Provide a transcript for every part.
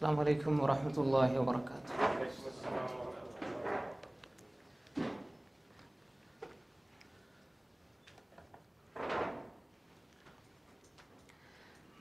السلام عليكم ورحمة الله وبركاته.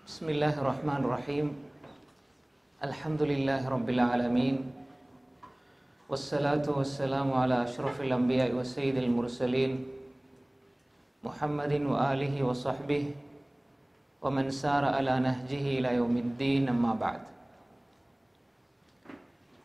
بسم الله الرحمن الرحيم. الحمد لله رب العالمين. والصلاة والسلام على أشرف الأنبياء وسيد المرسلين محمد وآله وصحبه ومن سار على نهجه إلى يوم الدين أما بعد.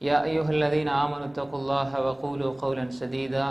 يا أيها الذين آمنوا اتقوا الله وقولوا قولا سديدا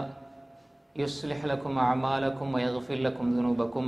يصلح لكم أعمالكم ويغفر لكم ذنوبكم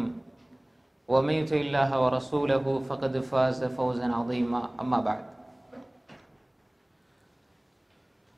ومن يطع الله ورسوله فقد فاز فوزا عظيما أما بعد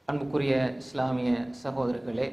அன்புக்குரிய இஸ்லாமிய சகோதரர்களே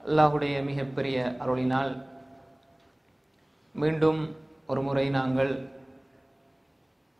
அல்லாஹுடைய மிகப்பெரிய அருளினால் மீண்டும் ஒரு முறை நாங்கள்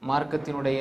மார்க்கத்தினுடைய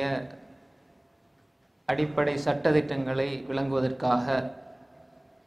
அடிப்படை சட்டதிட்டங்களை விளங்குவதற்காக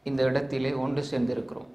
இந்த இடத்திலே ஒன்று சேர்ந்திருக்கிறோம்.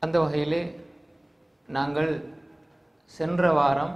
அந்த வகையிலே நாங்கள் சென்ற வாரம்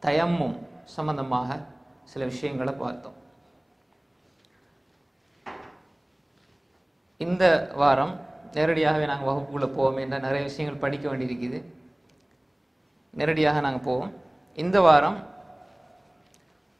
தயம்மும் சம்பந்தமாக சில விஷயங்களை பார்த்தோம். இந்த வாரம் நேரடியாகவே நாங்கள் வகுப்புக்குள்ளே போவோம் என்ற நிறைய விஷயங்கள் படிக்க வேண்டியிருக்குது. நேரடியாக நாங்கள் போவோம். இந்த வாரம்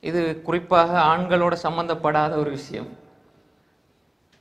இது குறிப்பாக ஆண்களோட சம்பந்தப்படாத ஒரு விஷயம்.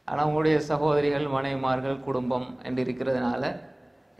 ஆனால் உங்களுடைய சகோதரிகள் மனைவிமார்கள் குடும்பம் என்று இருக்கிறதுனால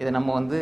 இதை நம்ம வந்து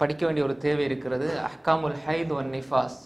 படிக்க வேண்டிய ஒரு தேவை இருக்கிறது. அஹ்காமுல் ஹைத் ஒன் நிஃபாஸ்.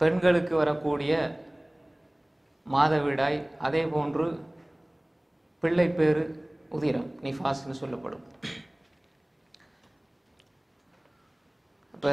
பெண்களுக்கு வரக்கூடிய மாதவிடாய் அதே போன்று பிள்ளை பேரு உதிரம் நிஃபாஸ்னு சொல்லப்படும். இப்போ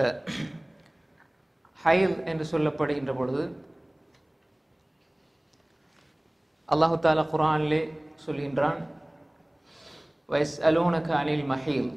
ஹைத் என்று சொல்லப்படுகின்ற பொழுது அல்லாஹு தாலா குரானிலே சொல்கின்றான் வயஸ் அலோனக அனில் மஹீல்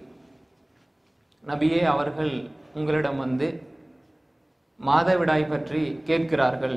நபியே அவர்கள் உங்களிடம் வந்து மாதவிடாய் பற்றி கேட்கிறார்கள்.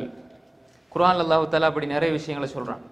குரான் அல்லாஹு தாலா அப்படி நிறைய விஷயங்களை சொல்கிறான்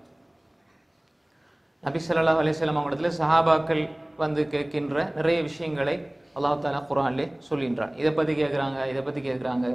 நபி சல்லாஹ் அலிஸ்லாம் வஸல்லம் அவங்களிடத்தில் சஹாபாக்கள் வந்து கேட்கின்ற நிறைய விஷயங்களை அல்லாஹு தாலா குரான்லே சொல்கின்றான். இதை பற்றி கேட்குறாங்க இதை பற்றி கேட்குறாங்க.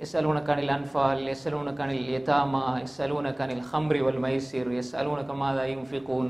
يسألونك عن الأنفال يسألونك عن اليتامى يسألونك عن الخمر والميسر يسألونك ماذا ينفقون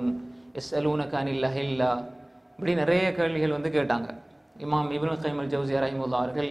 يسألونك عن الأهلة இப்படி நிறைய கேள்விகள் வந்து கேட்டாங்க இமாம் இப்னு கைமல் ஜவுசியா ரஹிமுல்லா அவர்கள்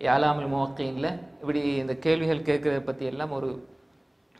யாலாமல் முவக்கீனில் இப்படி இந்த கேள்விகள் கேட்கறத பற்றி எல்லாம் ஒரு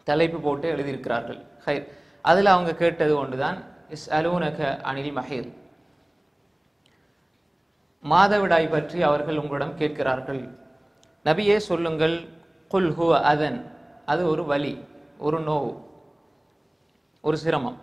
தலைப்பு போட்டு எழுதியிருக்கிறார்கள் ஹை அதில் அவங்க கேட்டது ஒன்று தான் இஸ் அலூனக அனில் மஹீல் மாதவிடாய் பற்றி அவர்கள் உங்களிடம் கேட்கிறார்கள் நபியே சொல்லுங்கள் குல் ஹுவ அதன். அது ஒரு வலி ஒரு நோவு ஒரு சிரமம்.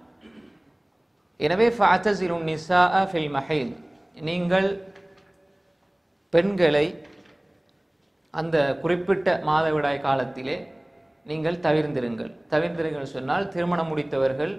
எனவே ஃபாத்தசிரும் நிசா ஃபில் மஹைல். நீங்கள் பெண்களை அந்த குறிப்பிட்ட மாதவிடாய் காலத்திலே நீங்கள் தவிர்ந்திருங்கள். தவிர்ந்திருங்கள் சொன்னால் திருமணம் முடித்தவர்கள்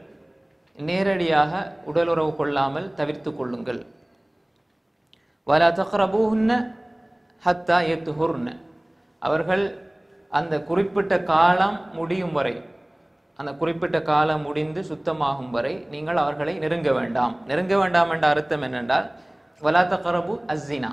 நேரடியாக உடலுறவு கொள்ளாமல் தவிர்த்து கொள்ளுங்கள். வலா தக்ரபூஹுன்ன ஹத்தா எத்துஹுர்ன அவர்கள் அந்த குறிப்பிட்ட காலம் முடியும் வரை அந்த குறிப்பிட்ட காலம் முடிந்து சுத்தமாகும் வரை நீங்கள் அவர்களை நெருங்க வேண்டாம். நெருங்க வேண்டாம் என்ற அர்த்தம் என்னென்றால் வலா தக்கரபு அஸ்ஸினா.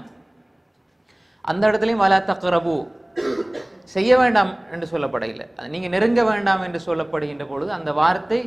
அந்த இடத்துலையும் வலா தக்கரபு செய்ய வேண்டாம் என்று சொல்லப்படவில்லை நீங்கள் நெருங்க வேண்டாம் என்று சொல்லப்படுகின்ற பொழுது அந்த வார்த்தை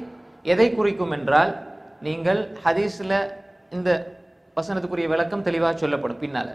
எதை குறிக்கும் என்றால் நீங்கள் ஹதீஸில் இந்த வசனத்துக்குரிய விளக்கம் தெளிவாக சொல்லப்படும் பின்னால்.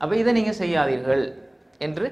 அப்போ இதை நீங்கள் செய்யாதீர்கள் என்று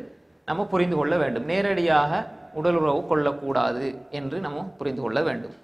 நம்ம புரிந்து கொள்ள வேண்டும். நேரடியாக உடலுறவு கொள்ளக்கூடாது என்று நம்ம புரிந்து கொள்ள வேண்டும்.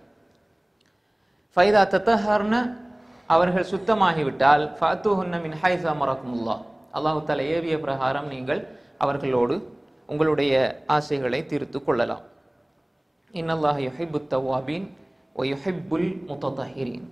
ஃபைதா தத்தஹர்ன அவர்கள் சுத்தமாகிவிட்டால் ஃபாத்துஹுன்ன மின் ஹைசா மரக்குமுல்லா அல்லாஹு தலை ஏவிய பிரகாரம் நீங்கள் அவர்களோடு உங்களுடைய ஆசைகளை தீர்த்து கொள்ளலாம். இன்னல்லாஹ் யுஹிப்பு தவாபீன் ஒ யுஹிப்புல் முத்தஹிரீன்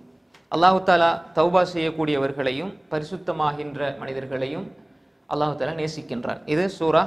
அல்லாஹு தாலா தௌபா செய்யக்கூடியவர்களையும் பரிசுத்தமாகின்ற மனிதர்களையும் அல்லாஹு தாலா நேசிக்கின்றான். இது சூரா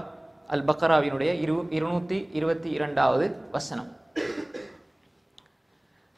அல் பக்ராவினுடைய இரு இருநூற்றி இருபத்தி இரண்டாவது வசனம்.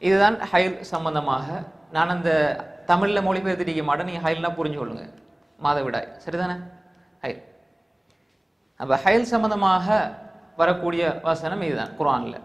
இதுதான் ஹைல் சம்பந்தமாக நான் அந்த தமிழில் மொழிபெயர்த்திருக்க மாட்டேன் நீங்கள் ஹயல்னா புரிஞ்சு கொள்ளுங்க. மாதவிடாய். சரிதானே? ஹயல் அப்போ ஹைல் சம்பந்தமாக வரக்கூடிய வசனம் இதுதான் குரானில்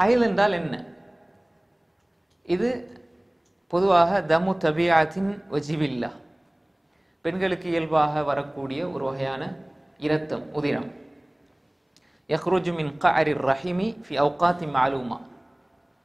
ஹைல் என்றால் என்ன? இது பொதுவாக தமு தபியாத்தின் வஜிபில்லா. பெண்களுக்கு இயல்பாக வரக்கூடிய ஒரு வகையான இரத்தம் உதிரம். யஹ்ருஜு மின் கஅரி ரஹிமி ஃபி அவுகாத்தி மாலுமா.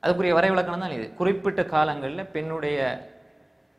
அதுக்குரிய வரைவிலக்கணம் தான் இது. குறிப்பிட்ட காலங்களில் பெண்ணுடைய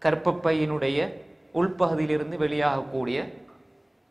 கற்பப்பையினுடைய உள்பகுதியிலிருந்து வெளியாகக்கூடிய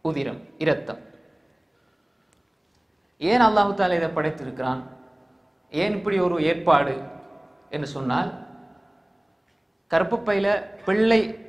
உதிரம் இரத்தம். ஏன் அல்லாஹு தாலா இதை படைத்திருக்கிறான்? ஏன் இப்படி ஒரு ஏற்பாடு? என்று சொன்னால் கற்பப்பையில் பிள்ளை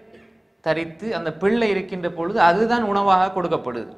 தரித்து அந்த பிள்ளை இருக்கின்ற பொழுது அதுதான் உணவாக கொடுக்கப்படுது.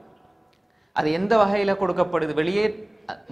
அது எந்த வகையில் கொடுக்கப்படுது? வெளியே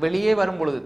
வெளியே வரும் பொழுது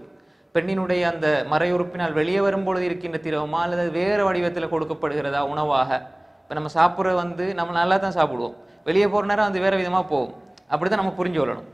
பெண்ணினுடைய அந்த மறை உறுப்பினால் வெளியே வரும் பொழுது இருக்கின்ற திரவமா அல்லது வேறு வடிவத்தில் கொடுக்கப்படுகிறதா உணவாக? இப்போ நம்ம சாப்பிட்றது வந்து நம்ம நல்லா தான் சாப்பிடுவோம். வெளியே போகிற நேரம் அது வேறு விதமாக போகும். அப்படி தான் நம்ம புரிஞ்சு கொள்ளணும்.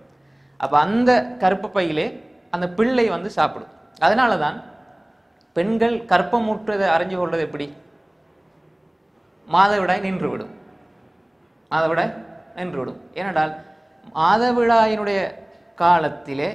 அப்போ அந்த கருப்பு பையிலே அந்த பிள்ளை வந்து சாப்பிடும். அதனால தான் பெண்கள் கற்பமுற்றதை அறிஞ்சு கொள்வது எப்படி? மாதவிடாய் நின்றுவிடும் மாதவிடாய் நின்றுவிடும். ஏனென்றால் மாதவிடாயினுடைய காலத்திலே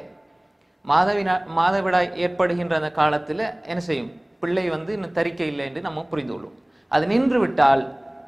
மாதவினா மாதவிடாய் ஏற்படுகின்ற அந்த காலத்தில் என்ன செய்யும்? பிள்ளை வந்து இன்னும் தரிக்க இல்லை என்று நம்ம புரிந்து கொள்வோம் அது நின்று விட்டால்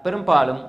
பெரும்பாலும்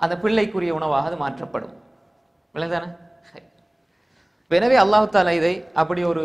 அந்த பிள்ளைக்குரிய உணவாக அது மாற்றப்படும். விளைதானே எனவே அல்லாஹு தாலா இதை அப்படி ஒரு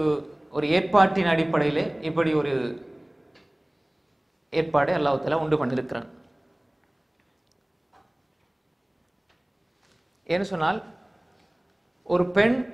ஒரு ஏற்பாட்டின் அடிப்படையிலே இப்படி ஒரு ஏற்பாடு அல்லாஹு தாலா உண்டு பண்ணியிருக்கிறான் ஏன்னு சொன்னால் ஒரு பெண்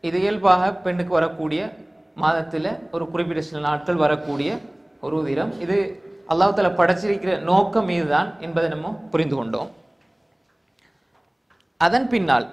இது இயல்பாக பெண்ணுக்கு வரக்கூடிய மாதத்தில் ஒரு குறிப்பிட்ட சில நாட்கள் வரக்கூடிய ஒரு உதிரம். இது அல்லாஹத்தில் படைச்சிருக்கிற நோக்கம் இதுதான் என்பதை நம்ம புரிந்து கொண்டோம். அதன் பின்னால்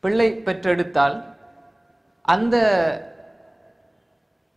பிள்ளை பெற்றெடுத்தால் அந்த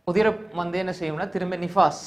உதிரம் வந்து என்ன செய்யும்னா திரும்ப நிஃபாஸ்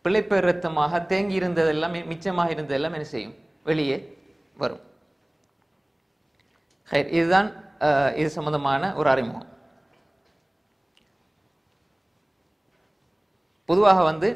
பிள்ளை பெற்றமாக தேங்கி இருந்ததெல்லாம் மி- மிச்சமாக இருந்ததெல்லாம் என்ன செய்யும்? வெளியே வரும். இதுதான் இது சம்பந்தமான ஒரு அறிமுகம். பொதுவாக வந்து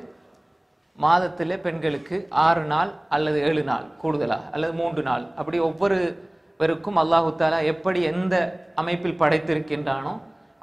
மாதத்தில் பெண்களுக்கு ஆறு நாள் அல்லது ஏழு நாள் கூடுதலாக அல்லது மூன்று நாள். அப்படி ஒவ்வொருவருக்கும் அல்லாஹுத்தாலா எப்படி எந்த அமைப்பில் படைத்திருக்கின்றானோ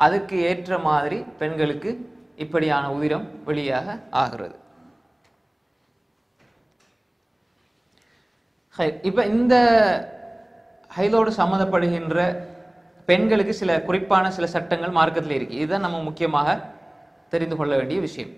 அதுக்கு ஏற்ற மாதிரி பெண்களுக்கு இப்படியான உதிரம் வெளியாக ஆகிறது. இப்போ இந்த ஹைலோடு சம்மந்தப்படுகின்ற பெண்களுக்கு சில குறிப்பான சில சட்டங்கள் மார்க்கத்தில் இருக்கு. இதுதான் நம்ம முக்கியமாக தெரிந்து கொள்ள வேண்டிய விஷயம்.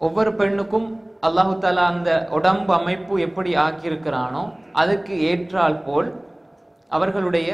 ஒவ்வொரு பெண்ணுக்கும் அல்லாஹு தாலா அந்த உடம்பு அமைப்பு எப்படி ஆக்கியிருக்கிறானோ அதுக்கு ஏற்றால் போல் அவர்களுடைய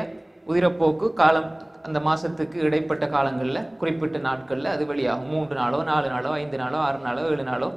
உதிரப்போக்கு காலம் அந்த மாதத்துக்கு இடைப்பட்ட காலங்களில் குறிப்பிட்ட நாட்களில் அது வெளியாகும். மூன்று நாளோ நாலு நாளோ ஐந்து நாளோ ஆறு நாளோ ஏழு நாளோ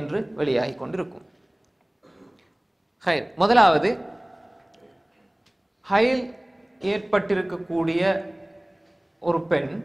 என்று வெளியாகி கொண்டிருக்கும். ஹைல் முதலாவது ஹைல் ஏற்பட்டிருக்கக்கூடிய ஒரு பெண்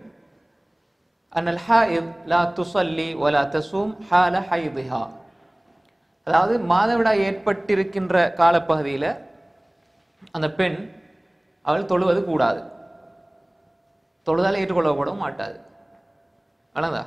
அனல் ஹாயித் லா துசல்லி ஒலா தசூம் ஹால ஹைதிஹா. அதாவது மாதவிடாய் ஏற்பட்டிருக்கின்ற காலப்பகுதியில் அந்த பெண் அவள் தொழுவது கூடாது. தொழுதால் ஏற்றுக்கொள்ளப்படவும் மாட்டாது. வளர்ந்தா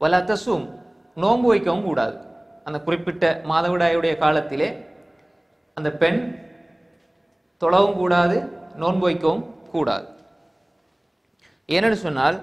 வலா தசூம் நோன்பு வைக்கவும் கூடாது. அந்த குறிப்பிட்ட மாதவிடாயுடைய காலத்திலே அந்த பெண் தொழவும் கூடாது நோன்பு வைக்கவும் கூடாது ஏனென்று சொன்னால்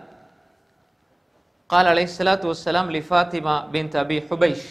قال عليه الصلاة والسلام لفاطمة بنت أبي حبيش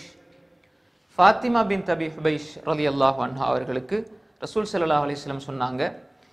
ஃபாத்திமா பின் தபி ஹுபைஷ் ரலி அல்லாஹ் அன்ஹா அவர்களுக்கு ரசூல் ஸல்லல்லாஹு அலைஹி வஸல்லம் சொன்னாங்க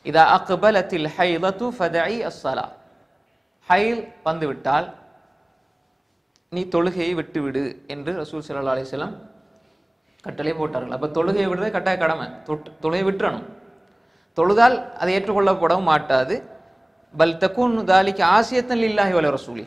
இதா அக்பலத்தில் ஹைலத்து ஃபதஇ அஸ்ஸலா ஹைல் வந்துவிட்டால் நீ தொழுகையை விட்டுவிடு என்று ரசூல் ஸல்லல்லாஹு அலைஹி வஸல்லம் கட்டளை போட்டார்கள். அப்போ தொழுகையை விடுறது கட்டாய கடமை. தொட்டு தொழுகை விட்டுறணும். தொழுதால் அதை ஏற்றுக்கொள்ளப்படவும் மாட்டாது. பல் தக்குன் தாலிக்கு ஆசியத்தன் இல்லாஹி வளர சூழி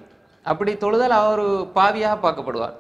அப்படி தொழுதால் அவர் பாவியாக பார்க்கப்படுவார்.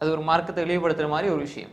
அது ஒரு மார்க்கத்தை வெளிப்படுத்துகிற மாதிரி ஒரு விஷயம்.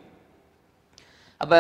அப்போ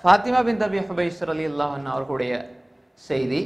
ஃபாத்திமா பின் தபி ஹுபைஸ் அலி அல்லாஹன் அவர்களுடைய செய்தி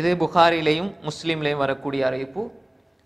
இது புகாரிலையும் முஸ்லீம்லையும் வரக்கூடிய அறிவிப்பு.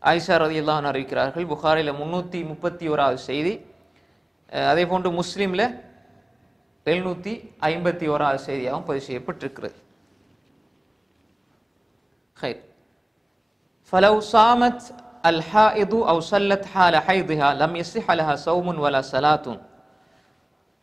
ஆயிஷா ரதி அல்லாஹன் அறிவிக்கிறார்கள். புகாரில் முந்நூற்றி முப்பத்தி ஓராவது செய்தி. அதே போன்று முஸ்லீமில் எழுநூத்தி ஐம்பத்தி ஓராவது செய்தியாகவும் பதிவு செய்யப்பட்டிருக்கிறது. ஹைர். ஃபலவ் சாமத் அல் ஹாஇது அவு சல்லத் ஹால ஹைதுஹா லம் எஸ்ஸி ஹலஹா சவுமுன் வலா சலாத்துன்.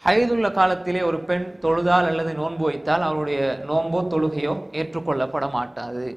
ஹைதுள்ள காலத்திலே ஒரு பெண் தொழுதால் அல்லது நோன்பு வைத்தால் அவருடைய நோன்போ தொழுகையோ ஏற்றுக்கொள்ளப்பட மாட்டாது.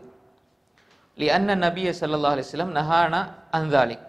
லி அன்ன நபிய சல்லா அலிஸ்லம் நஹானா அந்தாலிக்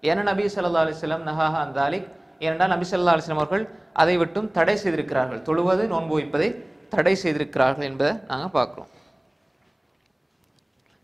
என்ன நபி சல்லா அலிஸ்லம் நஹாஹா அந்தாலிக் ஏனென்றால் நபிசல்லா அலிஸ்லாம் அவர்கள் அதை விட்டும் தடை செய்திருக்கிறார்கள். தொழுவது நோன்பு வைப்பதை தடை செய்திருக்கிறார்கள் என்பதை நாங்கள் பார்க்குறோம்.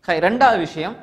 ஹை ரெண்டாவது விஷயம்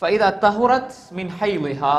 ஃபைதா தஹுரத் மின் ஹைலிஹா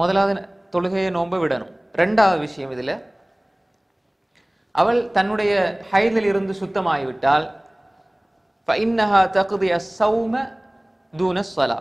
முதலாவது தொழுகையை நோன்பு விடணும். ரெண்டாவது விஷயம் இதில் அவள் தன்னுடைய ஹைதில் இருந்து சுத்தமாகிவிட்டால் ஃபைன்னஹா தகுதிய சௌம தூன சலா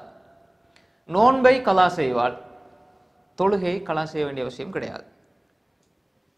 நோன்பை கலா செய்வாள். தொழுகையை களம் செய்ய வேண்டிய அவசியம் கிடையாது.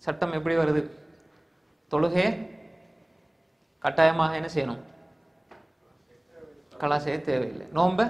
சட்டம் எப்படி வருது? தொழுகை கட்டாயமாக என்ன செய்யணும்? கலா செய்ய தேவையில்லை. நோம்ப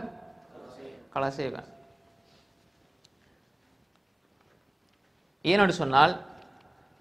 களம் செய்வேன் ஏன் அப்படி சொன்னால்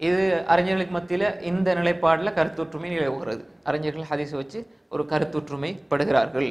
இது அறிஞர்களுக்கு மத்தியில் இந்த நிலைப்பாடில் கருத்துற்றுமை நிலவுகிறது. அறிஞர்கள் ஹதீஸ் வச்சு ஒரு கருத்துற்றுமை படுகிறார்கள்.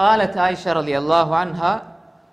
கால தாய் ஷரலி அல்லாஹ் அன்ஹா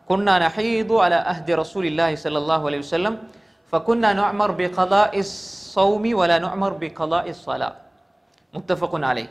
குன்னா நஹீது அல அஹ்தி ரசூல் இல்லாஹி சல்லாஹ் அலி வல்லம் ஃபகுன்னா நுஅமர் பி கதா இஸ் சௌமி வல நுஅமர் பி கதா இஸ் சலா முத்தஃபகுன் அலை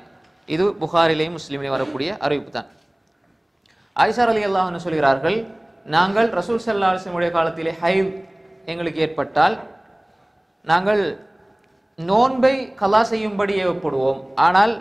இது புகாரிலேயும் முஸ்லீம்லேயும் வரக்கூடிய அறிவிப்பு தான். ஐசார் அலி அல்லாஹ் அல்லாஹ்னு சொல்கிறார்கள் நாங்கள் ரசூல் சல்லா அலிஸ்லமுடைய காலத்திலே ஹைவ் எங்களுக்கு ஏற்பட்டால் நாங்கள் நோன்பை கலா செய்யும்படி ஏவப்படுவோம். ஆனால்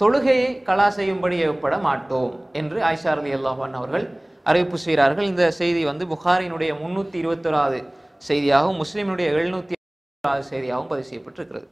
தொழுகையை கலா செய்யும்படி ஏவப்பட மாட்டோம். என்று ஐஷா அலி அல்லாஹான் அவர்கள் அறிவிப்பு செய்கிறார்கள் இந்த செய்தி வந்து புகாரினுடைய முன்னூற்றி இருபத்தொராவது செய்தியாகவும் முஸ்லீமினுடைய எழுநூற்றி ஆறாவது செய்தியாகவும் பதிவு செய்யப்பட்டிருக்கிறது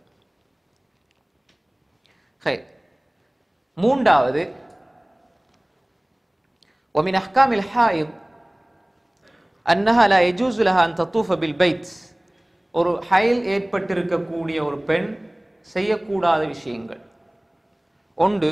ஹை மூன்றாவது ومن أحكام الحائض أنها لا يجوز لها أن تطوف بالبيت ஒரு ஹயல் ஏற்பட்டிருக்கக்கூடிய ஒரு பெண் செய்யக்கூடாத விஷயங்கள் ஒன்று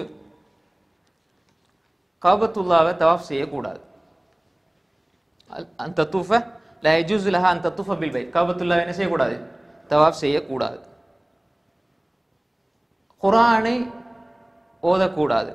காபத்துல்லாவை தவாஃப் செய்யக்கூடாது அந்த தூஃப ல யஜூஸ் லஹா அந்த தூஃப பில் பைத் காபத்துல்லாவை என்ன செய்யக்கூடாது தவாஃப் செய்யக்கூடாது குரானை ஓதக்கூடாது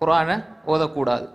குரானை ஓதக்கூடாது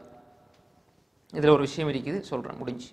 இதில் ஒரு விஷயம் இருக்குது சொல்கிறேன் முடிஞ்சு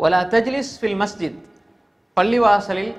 ஒலா தஜ்லிஸ் ஃபில் மஸ்ஜித் பள்ளிவாசலில்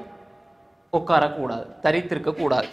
உட்காரக்கூடாது தரித்திருக்கக்கூடாது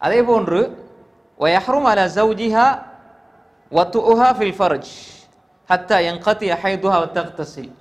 அதே போன்று வயஹரும் அல ஜவுஜிஹா வத்துஹா ஃபில் ஃபர்ஜ் ஹத்தா எங்கத்தி அஹைதுஹா வத்தக்தசில்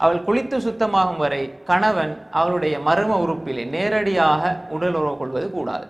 அவள் குளித்து சுத்தமாகும் வரை கணவன் அவளுடைய மர்ம உறுப்பிலே நேரடியாக உடல் உறவு கொள்வது கூடாது.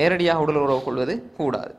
நேரடியாக உடல் உறவு கொள்வது கூடாது.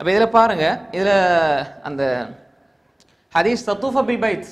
அப்போ இதில் பாருங்க இதில் அந்த ஹதீஸ் தத்துஃப பில் பைத்.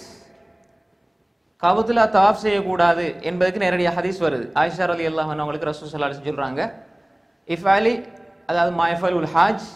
காபத்துல்லா தவாஃப் செய்யக்கூடாது என்பதுக்கு நேரடியாக ஹதீஸ் வருது. ஆயிஷார் அலி அல்லாஹன் அவங்களுக்கு ரசூல் சல்லா சொல்கிறாங்க இஃப் அதாவது மாயஃபல் உல் ஹாஜ்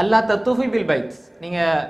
அல்லா தத்துஃபி பில் பைத். நீங்கள்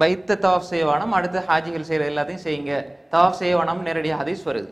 பைத்த தவாஃப் செய்ய வேணாம் அடுத்து ஹாஜிகள் செய்கிற எல்லாத்தையும் செய்யுங்க. தவாஃப் செய்ய வேணாம் நேரடியாக ஹதீஸ் வருது.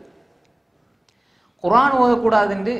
குரான் ஓதக்கூடாது என்று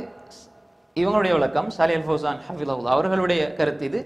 இவங்களுடைய விளக்கம் சாலி அல் ஃபௌசான் ஹஃபிலவுல்லா அவர்களுடைய கருத்து இது.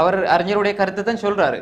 அவர் அறிஞருடைய கருத்தை தான் சொல்கிறாரு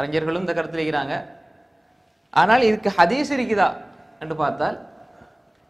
அறிஞர்களும் இந்த கருத்தில் இருக்கிறாங்க. ஆனால் இதுக்கு ஹதீஸ் இருக்குதா என்று பார்த்தால்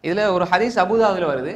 இதில் ஒரு ஹதீஸ் அபுதாவில் வருது.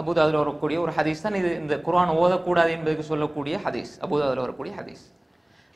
அபுதாதில் வரக்கூடிய ஒரு ஹதீஸ் தான் இது. இந்த குரான் ஓதக்கூடாது என்பதுக்கு சொல்லக்கூடிய ஹதீஸ். அபுதாதில் வரக்கூடிய ஹதீஸ்.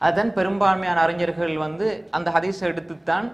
அதன் பெரும்பான்மையான அறிஞர்கள் வந்து அந்த ஹதீஸை எடுத்துத்தான்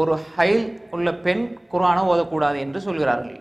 ஒரு ஹைல் உள்ள பெண் குரானை ஓதக்கூடாது என்று சொல்கிறார்கள்.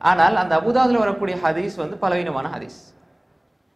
ஆனால் அந்த அபுதாதில் வரக்கூடிய ஹதீஸ் வந்து பலவீனமான ஹதீஸ்.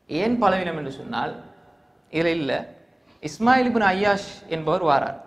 ஏன் பலவீனம் என்று சொன்னால் இதில் இல்லை. இஸ்மாயில் இபின் ஐயாஷ் என்பவர் வாரார்.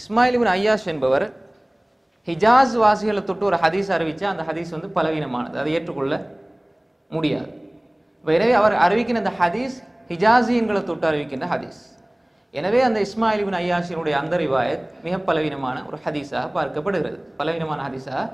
இஸ்மாயில் இபின் ஐயாஷ் என்பவர் ஹிஜாஸ் வாசிகளை தொட்டு ஒரு ஹதீஸ் அறிவித்தா அந்த ஹதீஸ் வந்து பலவீனமானது. அதை ஏற்றுக்கொள்ள முடியாது. எனவே அவர் அறிவிக்கின்ற அந்த ஹதீஸ் ஹிஜாசியன்களை தொட்டு அறிவிக்கின்ற ஹதீஸ். எனவே அந்த இஸ்மாயில் இபின் ஐயாஷினுடைய அந்த ரிவாயத் மிக பலவீனமான ஒரு ஹதீஸாக பார்க்கப்படுகிறது. பலவீனமான ஹதீஸாக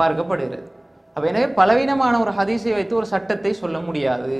பார்க்கப்படுகிறது. அப்போ எனவே பலவீனமான ஒரு ஹதீஸை வைத்து ஒரு சட்டத்தை சொல்ல முடியாது.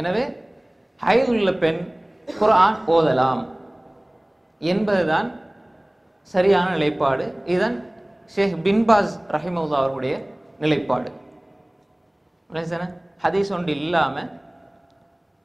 எனவே ஹைல் உள்ள பெண் குரான் ஓதலாம் என்பதுதான் சரியான நிலைப்பாடு. இதன் ஷேக் பின்பாஸ் ரஹிமவுல்லா அவர்களுடைய நிலைப்பாடு. ஹதீஸ் ஒன்று இல்லாமல்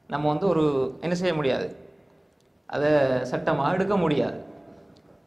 நம்ம வந்து ஒரு என்ன செய்ய முடியாது? அதை சட்டமாக எடுக்க முடியாது.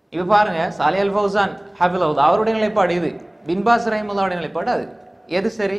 இப்போ பாருங்கள் சாலி அல் ஃபௌசான் ஹாஃபில் அவருடைய நிலைப்பாடு இது. பின்பாஸ் ரஹிமுல்லாவுடைய நிலைப்பாடு அது. எது சரி?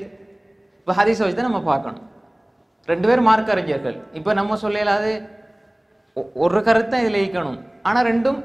இப்போ ஹதீஸை வச்சு தான் நம்ம பார்க்கணும். ரெண்டு பேரும் மார்க் அறிஞர்கள் இப்போ நம்ம சொல்லலாது ஒ- ஒரு கருத்தை இதில் ஈக்கணும் ஆனால் ரெண்டும்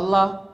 அல்லாஹ்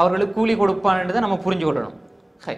அவர்களுக்கு கூலி கொடுப்பான்ன்றதை நம்ம புரிஞ்சு கொள்ளணும் ஹை.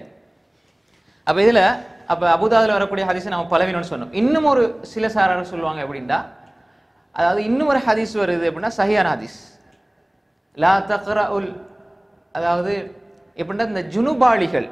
அப்போ இதில் அப்போ அபுதாதில் வரக்கூடிய ஹதீஸை நம்ம பலவீனம்னு சொன்னோம். இன்னும் ஒரு சில சாரார் சொல்லுவாங்க எப்படின்னா அதாவது இன்னும் ஒரு ஹதீஸ் வருது அப்படின்னா சஹியான ஹதீஸ். லா தக்ரா உல் அதாவது எப்படின்னா இந்த ஜுனுபாலிகள்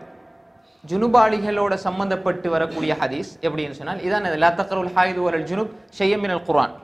ஜுனுபாலிகளோட சம்பந்தப்பட்டு வரக்கூடிய ஹதீஸ் எப்படின்னு சொன்னால் இதான் லா தக்ரவுல் ஹாயிது வரல் ஜுனுப் ஷையமினல் குர்ஆன்.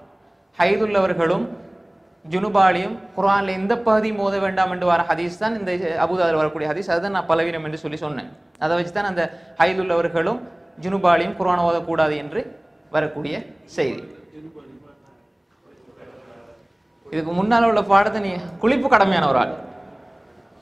ஹைதுள்ளவர்களும் ஜுனுபாலியும் குரானில் எந்த பகுதி மோத வேண்டாம் என்று வர ஹதீஸ் தான் இந்த அபுதாபில் வரக்கூடிய ஹதீஸ். அதுதான் நான் பலவீனம் என்று சொல்லி சொன்னேன். அதை வச்சு தான் அந்த ஹைதுள்ளவர்களும் ஜுனுபாலியும் குரான் ஓதக்கூடாது என்று வரக்கூடிய செய்தி. இதுக்கு முன்னால் உள்ள பாடத்தை நீ குளிப்பு கடமையான ஒரு ஆள்.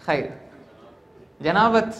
ஹை ஜனாபத்.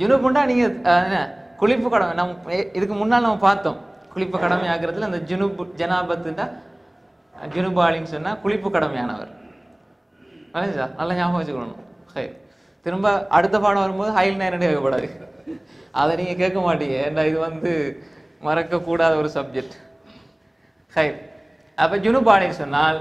ஜுனுபுண்டா நீங்க என்ன? குளிப்பு கடமை. நம்ம இதுக்கு முன்னால் நம்ம பார்த்தோம். குளிப்பு கடமை ஆகிறதுல அந்த ஜுனுப் ஜனாபத்துண்டா? ஜுனுபாலின்னு சொன்னால் குளிப்பு கடமையானவர். விளைஞ்சா நல்லா ஞாபகம் வச்சுக்கணும். ஹை திரும்ப அடுத்த பாடம் வரும்போது ஹைல் நேரடி கேட்கக்கூடாது அதை நீங்கள் கேட்க மாட்டீங்க. ஏன்னா இது வந்து மறக்கக்கூடாத ஒரு சப்ஜெக்ட்? ஹை அப்போ ஜுனுபாலின்னு சொன்னால்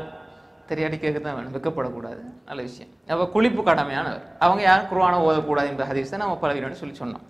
தெரியாடி கேட்க தான் வேணும். வெக்கப்படக்கூடாது. நல்ல விஷயம். அப்போ குளிப்பு கடமையானவர். அவங்க யாரும் குருவானை ஓதக்கூடாது என்ற ஹதீஸை நம்ம பலவீனம்னு சொல்லி சொன்னோம்.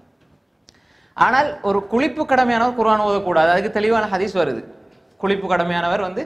ஆனால் ஒரு குளிப்பு கடமையானவர் குர்ஆன் ஓதக்கூடாது. அதுக்கு தெளிவான ஹதீஸ் வருது. குளிப்பு கடமையானவர் வந்து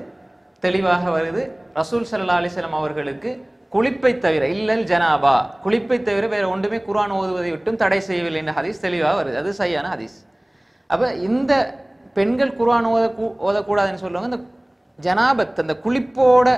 தெளிவாக வருது. ரசூல் சல்லா அலிஸ்லாம் அவர்களுக்கு குளிப்பை தவிர இல்லல் ஜனாபா குளிப்பை தவிர வேற ஒன்றுமே குரான் ஓதுவதை விட்டும் தடை செய்யவில்லை என்ற ஹதீஸ் தெளிவாக வருது. அது சரியான ஹதீஸ். அப்போ இந்த பெண்கள் குரான் ஓத ஓதக்கூடாதுன்னு சொல்லுவாங்க இந்த ஜனாபத் அந்த குளிப்போட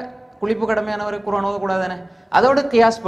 குளிப்பு கடமையானவர் குரான் ஓதக்கூடாது அதோட கியாஸ்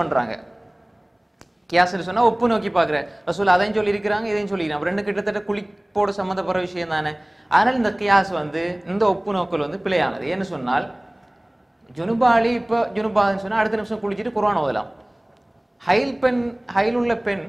பண்றாங்க கியாஸ்னு சொன்னா ஒப்பு நோக்கி பார்க்குற ரசூல் அதையும் சொல்லியிருக்கிறாங்க இதையும் சொல்லிக்கிறாங்க ரெண்டு கிட்டத்தட்ட குளிப்போட சம்மந்தப்படுற விஷயம் தானே. ஆனால் இந்த கியாஸ் வந்து இந்த ஒப்பு நோக்கல் வந்து பிழையானது. ஏன்னு சொன்னால் ஜுனுபாலி இப்போ ஜுனுபான்னு சொன்னால் அடுத்த நிமிஷம் குளிச்சுட்டு குரான் ஓதலாம். ஹைல் பெண் ஹைல் உள்ள பெண்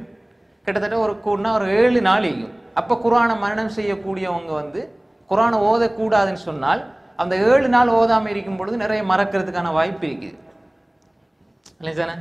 கிட்டத்தட்ட ஒரு கூடனா ஒரு ஏழு நாள் ஈகும் அப்போ குரானை மரணம் செய்யக்கூடியவங்க வந்து குரானை ஓதக்கூடாதுன்னு சொன்னால் அந்த ஏழு நாள் ஓதாமல் இருக்கும் பொழுது நிறைய மறக்கிறதுக்கான வாய்ப்பு இருக்குது. இல்லை தானே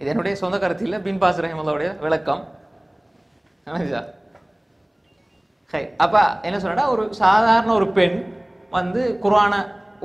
இது என்னுடைய சொந்த கருத்து இல்லை பின் பாஸ் ரஹிமல்லாவுடைய விளக்கம். நினைச்சா ஹை அப்போ என்ன சொன்னா ஒரு சாதாரண ஒரு பெண் வந்து குரான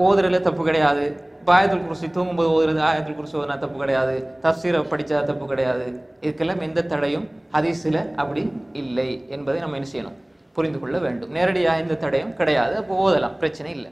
ஓதுறதுல தப்பு கிடையாது. இப்ப குறிச்சி குருசி தூங்கும்போது ஓதுறது ஆயத்துல் குருசி ஓதுனா தப்பு கிடையாது. தப்சீரை படித்தா தப்பு கிடையாது. இதுக்கெல்லாம் எந்த தடையும் ஹதீஸில் அப்படி இல்லை என்பதை நம்ம என்ன செய்யணும்? புரிந்து கொள்ள வேண்டும். நேரடியாக எந்த தடையும் கிடையாது. அப்போ ஓதலாம் பிரச்சனை இல்லை.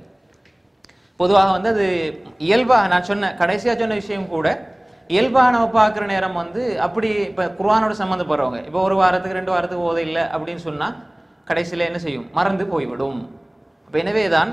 பொதுவாக வந்து அது இயல்பாக நான் சொன்ன கடைசியாக சொன்ன விஷயம் கூட இயல்பாக நம்ம பார்க்குற நேரம் வந்து அப்படி இப்போ குர்வானோட சம்மந்தப்படுறவங்க. இப்போ ஒரு வாரத்துக்கு ரெண்டு வாரத்துக்கு ஓத இல்லை அப்படின்னு சொன்னால் கடைசியில் என்ன செய்யும்? மறந்து போய்விடும். அப்போ எனவே தான்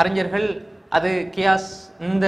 அறிஞர்கள் அது கியாஸ் இந்த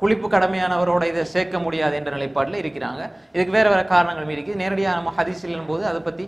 குளிப்பு கடமையானவரோட இதை சேர்க்க முடியாது என்ற நிலைப்பாட்டில் இருக்கிறாங்க. இதுக்கு வேறு வேறு காரணங்களும் இருக்குது. நேரடியாக நம்ம ஹதீஸில் போது அதை பற்றி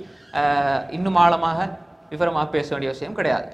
இன்னும் ஆழமாக விவரமாக பேச வேண்டிய விஷயம் கிடையாது.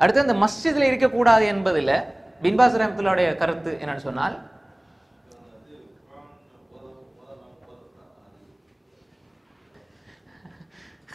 அடுத்து அந்த மஸ்ஜிதில் இருக்கக்கூடாது என்பதில் பின்பாஸ் ரஹமத்துல்லாவுடைய கருத்து என்னன்னு சொன்னால்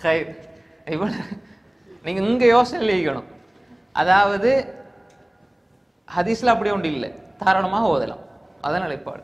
ஹைர் இவ்வளவு நீங்க யோசனை இருக்கணும் அதாவது ஹதீஸில் அப்படியே ஒன்று இல்லை. தாராளமாக ஓதலாம். அதான் நிலைப்பாடு.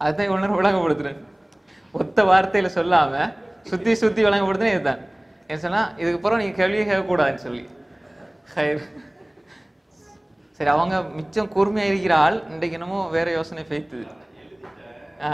அதுதான் இவ்வளோ நேரம் விளங்கப்படுத்துறேன் ஒத்த வார்த்தையில் சொல்லாமல் சுற்றி சுற்றி விளங்கப்படுத்துனே இதுதான். ஏன் சொன்னால் இதுக்கப்புறம் நீங்கள் கேள்வியே கேட்கக்கூடாதுன்னு சொல்லி. ஹைர் சரி அவங்க மிச்சம் கூர்மையாக இருக்கிற ஆள் இன்றைக்கு என்னமோ வேற யோசனை பேய்த்துது ஆ.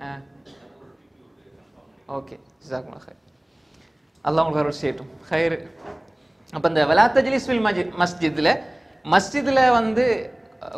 ஆ. ஓகே ஜிசாக்குல்லா ஹைர் அல்லாஹ் உங்களுக்கு அருள் செய்யட்டும். ஹைர் அப்போ இந்த வலாத்தஜிலிஸ் ஃபில் மஜித் மஸ்ஜிதில் மஸ்ஜிதில் வந்து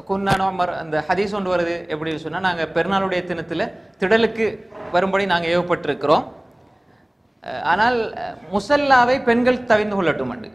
குன்னானோ மர் அந்த ஹதீஸ் ஒன்று வருது. எப்படி சொன்னால் நாங்கள் பெருநாளுடைய தினத்தில் திடலுக்கு வரும்படி நாங்கள் ஏவப்பட்டிருக்கிறோம். ஆனால் முசல்லாவை பெண்கள் தவிர்ந்து கொள்ளட்டும் அண்டு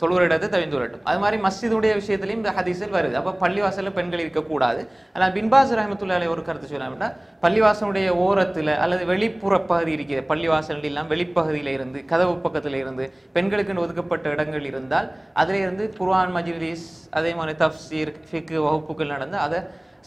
தொழுகிற இடத்தை தவிர்த்து கொள்ளட்டும் அது மாதிரி மஸ்ஜிதுடைய விஷயத்திலையும் இந்த ஹதீஸில் வருது. அப்போ பள்ளிவாசலில் பெண்கள் இருக்கக்கூடாது. ஆனால் பின்பாஸ் ரஹமத்துல்லாலே ஒரு கருத்து சொன்னா பள்ளிவாசனுடைய ஓரத்தில் அல்லது வெளிப்புற பகுதி இருக்கிற பள்ளிவாசல் எல்லாம் வெளிப்பகுதியில் இருந்து கதவு பக்கத்தில் இருந்து பெண்களுக்கு ஒதுக்கப்பட்ட இடங்கள் இருந்தால் அதில் இருந்து குர்ஆன் மஜ்லிஸ் அதே மாதிரி தஃப்சீர் ஃபிக்கு வகுப்புகள் நடந்து அதை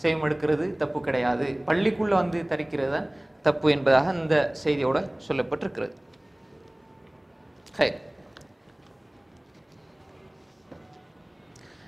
செய்யமெடுக்கிறது தப்பு கிடையாது. பள்ளிக்குள்ளே வந்து தரிக்கிறது தான் தப்பு என்பதாக இந்த செய்தியோட சொல்லப்பட்டிருக்கிறது. ஹைர்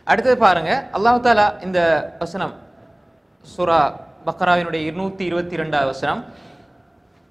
அடுத்தது பாருங்க. அல்லாஹ் தாலா இந்த வசனம் சூரா பக்ராவினுடைய இருநூத்தி இருபத்தி ரெண்டாவது வசனம்.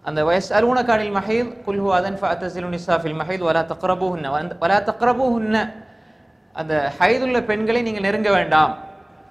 அந்த வயசு அருணக்கானில் மஹீத் குல்ஹு அதன் ஃபஅத்தசிலு நிசாஃபில் மஹீத் வலா தக்ரபூஹுன்ன. வந்த- வலா தக்ரபூஹுன்ன. அந்த ஹைதுள்ள பெண்களை நீங்கள் நெருங்க வேண்டாம்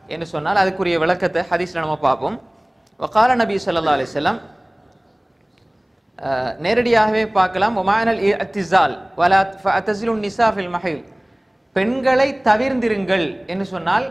என்று சொன்னால் அதுக்குரிய விளக்கத்தை ஹதீஸ்ல நம்ம பார்ப்போம். வகால நபி ஸல்லல்லாஹு அலைஹி நேரடியாகவே பார்க்கலாம். ஒமானல் அத்திசால் வலா ஃபஅத்தசிலு நிசாஃபில் மஹைல் பெண்களை தவிர்ந்திருங்கள் என்று சொன்னால்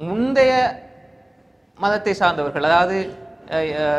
முந்தைய மதத்தை சார்ந்தவர்கள் அதாவது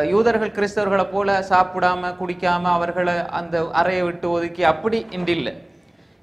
யூதர்கள் கிறிஸ்தவர்களை போல சாப்பிடாம குடிக்காம அவர்களை அந்த அறையை விட்டு ஒதுக்கி அப்படி இன்றில்லை.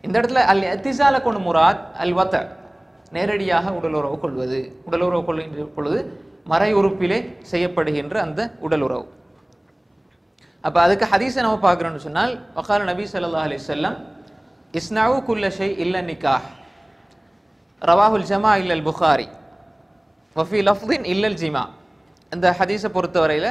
இந்த இடத்துல அல் எத்திசால கொண்டு முராத் அல் வத்த நேரடியாக உடலுறவு கொள்வது உடலுறவு கொள்கின்ற பொழுது மறை உறுப்பிலே செய்யப்படுகின்ற அந்த உடலுறவு அப்போ அதுக்கு ஹதீஸை நம்ம பார்க்குறோம்னு சொன்னால் வகால நபி சல்லா அலி செல்லம் இஸ்னாவு குல்லஷை இல்ல நிக்காஹ். ரவாஹுல் ஜமா இல்லல் புகாரி. வஃபி லஃப்தின் இல்லல் ஜிமா. இந்த ஹதீஸை பொறுத்தவரையில்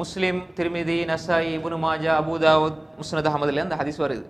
முஸ்லீம் திருமிதி நசாயி புனுமாஜா மாஜா அபுதாவுத் முஸ்னத் அஹமதுல அந்த ஹதீஸ் வருது.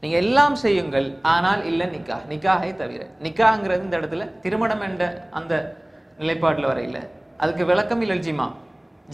நீங்கள் எல்லாம் செய்யுங்கள் ஆனால் இல்லை நிக்காஹ். நிக்காகை தவிர நிக்காங்கிறது இந்த இடத்துல திருமணம் என்ற அந்த நிலைப்பாட்டில் வரையில அதுக்கு விளக்கம் இல்லல் ஜிமா.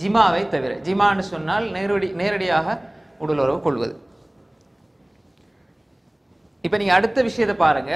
ஜிமாவை தவிர ஜிமான்னு சொன்னால் நேரடி நேரடியாக உடலுறவு கொள்வது. இப்போ நீங்க அடுத்த விஷயத்தை பாருங்க.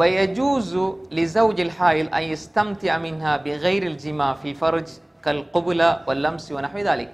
வயஜூசு லிசவுஜில் ஹாயில் ஐ இஸ்தம்தி மின்ஹா பிகைரில் ஜிமா ஃபி ஃபருஜ் கல் குபுலா வல்லம் சிவன் அஹமீத் அலி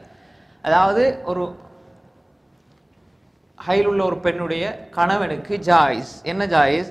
அதாவது ஒரு ஹையில் உள்ள ஒரு பெண்ணுடைய கணவனுக்கு ஜாயிஸ். என்ன ஜாயிஸ்?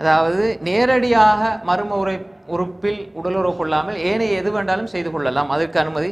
அதாவது நேரடியாக மர்ம உரை உறுப்பில் உடலுறவு கொள்ளாமல் ஏனைய எது வேண்டாலும் செய்து கொள்ளலாம். அதற்கு அனுமதி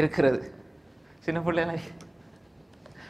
இருக்கிறது. சின்ன பிள்ளைகளை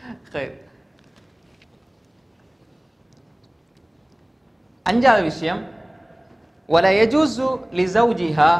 அஞ்சாவது விஷயம் ஒல எஜூசு லிசௌஜிஹா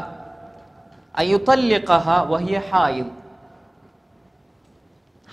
அயுதல்லிகஹா வஹிய ஹாயித்.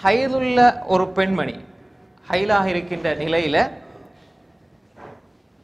ஹைதுள்ள ஒரு பெண்மணி ஹைலாக இருக்கின்ற நிலையில்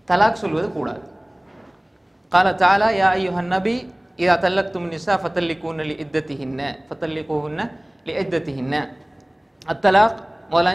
தலாக் சொல்வது கூடாது. கால தாலா யா ஐயுஹன் நபி இதா தல்லக் தும் நிசா ஃபத்தல்லிகூன் லி இத்தத்திஹின்ன ஃபத்தல்லிகூஹுன்ன லி இத்தத்திஹின்ன அத்தலாக் முதல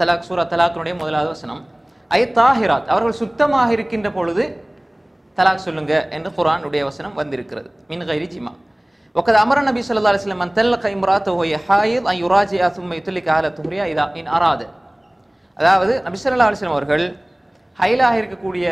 தலாக் சூரா தலாக்கினுடைய முதலாவது வசனம். ஐ தாஹிராத் அவர்கள் சுத்தமாக இருக்கின்ற பொழுது தலாக் சொல்லுங்க என்று குர்ஆனுடைய வசனம் வந்திருக்கிறது மின் கைரி ஜிமா وقد امر النبي صلى الله عليه وسلم من طلق امراته وهي حائض ان يراجع ثم يطلق على طهرها اذا ان اراد அதாவது நபி ஸல்லல்லாஹு அலைஹி வஸல்லம் அவர்கள் ஹைலாக இருக்கக்கூடிய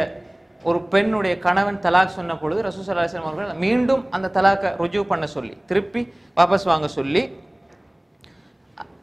ஒரு பெண்ணுடைய கணவன் தலாக் சொன்ன பொழுது ரசூல் ஸல்லல்லாஹு அலைஹி வஸல்லம் அவர்கள் மீண்டும் அந்த தலாக்கை ருஜூ பண்ண சொல்லி திருப்பி வாபஸ் வாங்க சொல்லி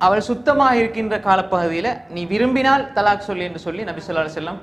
அவள் சுத்தமாக இருக்கின்ற காலப்பகுதியில் நீ விரும்பினால் தலாக் சொல்லி என்று சொல்லி நபி சொல்லா செல்லம்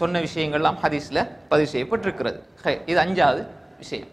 சொன்ன விஷயங்கள்லாம் ஹதீஸ்ல பதிவு செய்யப்பட்டிருக்கிறது. ஹை, இது அஞ்சாவது விஷயம்.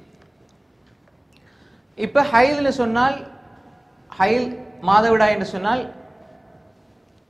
இப்போ ஹைல்னு சொன்னால் ஹைல் மாதவிடா என்று சொன்னால்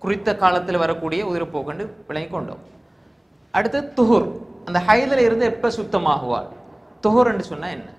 குறித்த காலத்தில் வரக்கூடிய உதிரப்போக்கண்டு விளங்கி கொண்டோம். அடுத்து துஹூர். அந்த ஹைதில் இருந்து எப்போ சுத்தமாகுவாள்? துஹுர் என்று சொன்னால் என்ன?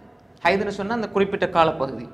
ஹைதுன்னு சொன்னால் அந்த குறிப்பிட்ட காலப்பகுதி.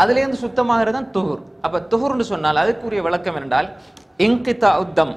அதுலேருந்து சுத்தமாகிறது தான் துகுர் அப்போ துகுர்னு சொன்னால் அதுக்குரிய விளக்கம் என்றால் இங்கிதா உத்தம்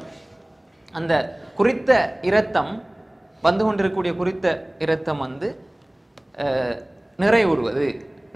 அந்த குறித்த இரத்தம் வந்து கொண்டிருக்கக்கூடிய குறித்த இரத்தம் வந்து நிறைவிடுவது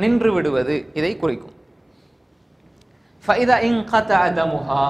நின்று விடுவது இதை குறிக்கும். ஃபைதா இன்கத அதமுஹா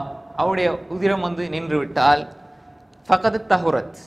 அவருடைய உதிரம் வந்து நின்று விட்டால் ஃபகது தஹுரத்.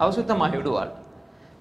அவ சுத்தமாகி விடுவாள்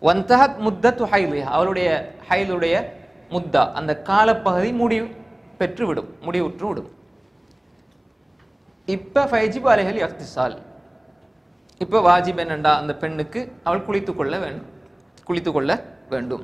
வந்தஹத் முத்த ஹைலிஹா. அவளுடைய ஹைலுடைய முத்தா. அந்த காலப்பகுதி முடிவு பெற்று விடும் முடிவுற்று விடும். இப்ப ஃபைஜிப் அலைகள் யக்திசால். இப்ப வாஜிப் என்னண்டா? அந்த பெண்ணுக்கு அவள் குளித்துக் கொள்ள வேண்டும் குளித்துக் கொள்ள வேண்டும்.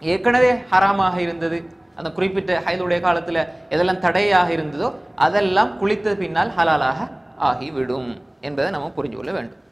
ஏற்கனவே ஹராமாக இருந்தது. அந்த குறிப்பிட்ட ஹைதுடைய காலத்துல எதெல்லாம் தடையாக இருந்ததோ அதெல்லாம் குளித்த பின்னால் ஹலாலாக ஆகிவிடும் என்பதை நம்ம புரிஞ்சு கொள்ள வேண்டும்.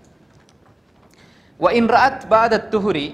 இன்ராத் பாத துஹுரி.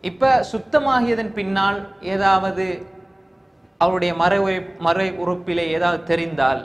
இப்ப சுத்தமாகியதன் பின்னால் ஏதாவது அவருடைய மறை உறை- மறை உறுப்பிலே ஏதாவது தெரிந்தால்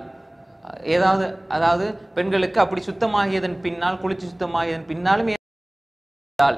ஏதாவது அதாவது பெண்களுக்கு அப்படி சுத்தமாகியதன் பின்னால் குளிச்சு சுத்தமாகியதன் பின்னாலும்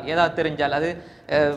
ஏதாவது தெரிஞ்சால் அது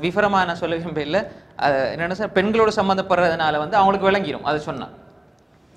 விவரமாக நான் சொல்ல விரும்பல அஹ், என்னென்ன சார் பெண்களோடு சம்மந்தப்படுறதுனால வந்து அவங்களுக்கு விளங்கிடும் அதை சொன்னால்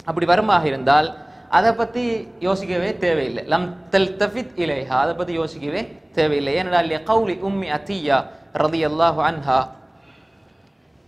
அப்படி வருமாக இருந்தால் அதை பற்றி யோசிக்கவே தேவையில்லை. லம் தல் தஃபித் இலேஹா அதை பற்றி யோசிக்கவே தேவையில்லை. ஏன்னா கௌலி உம்மி அத்தியா ரதி அல்லாஹு அன்ஹா.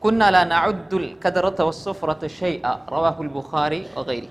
குன்னாலா நஅுத்துல் கதரத் வசுஃபரத் ஷெய் அ ரவாஹுல் புகாரி ஒகைரி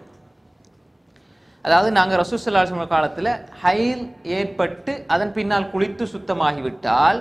அதாவது நாங்கள் ரசூசல்லா சொல்ற காலத்தில் ஹைல் ஏற்பட்டு அதன் பின்னால் குளித்து சுத்தமாகிவிட்டால்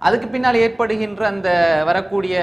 அதுக்கு பின்னால் ஏற்படுகின்ற அந்த வரக்கூடிய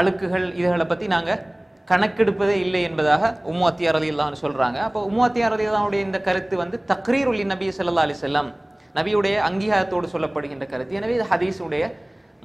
அழுக்குகள் இதுகளை பற்றி நாங்கள் கணக்கெடுப்பதே இல்லை என்பதாக உம்மாத்தியார் அலி சொல்கிறாங்க அப்போ உம்மாத்தியார் அலி இல்லாவுடைய இந்த கருத்து வந்து தக்ரீர் உலி நபி சல்லா அலி செல்லம் நபியுடைய அங்கீகாரத்தோடு சொல்லப்படுகின்ற கருத்து. எனவே இது ஹதீஸுடைய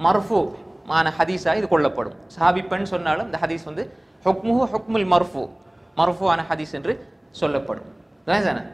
மர்ஃபு. மான ஹதீஸாக இது கொள்ளப்படும். சஹாபி பெண் சொன்னாலும் இந்த ஹதீஸ் வந்து ஹொக்முஹு ஹொக்முல் மர்ஃபு. மர்ஃபுவான ஹதீஸ் என்று சொல்லப்படும். தானே?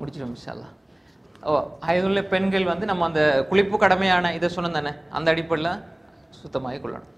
முடிச்சிடும் ஓ வயதுள்ள பெண்கள் வந்து நம்ம அந்த குளிப்பு கடமையான இதை சொன்னோம் தானே? அந்த அடிப்படையில் சுத்தமாக கொள்ளணும்.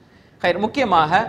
முக்கியமாக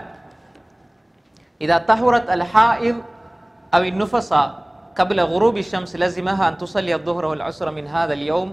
இது அத்தஹுரத் அல் ஹா أو النفساء قبل غروب الشمس لزمها أن تصلي الظهر والعصر من هذا اليوم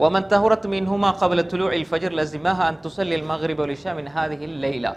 ومن طهرت منهما قبل طلوع الفجر لزمها أن تصلي المغرب والعشاء من هذه الليلة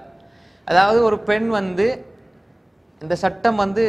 அதாவது ஒரு பெண் வந்து இந்த சட்டம் வந்து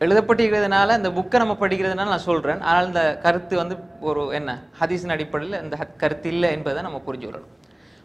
எழுதப்பட்டிருக்கிறதுனால இந்த புக்கை நம்ம படிக்கிறதுனால நான் சொல்கிறேன் ஆனால் இந்த கருத்து வந்து ஒரு என்ன ஹதீஸின் அடிப்படையில் இந்த ஹத்- கருத்து இல்லை என்பதை நம்ம புரிஞ்சு கொள்ளணும்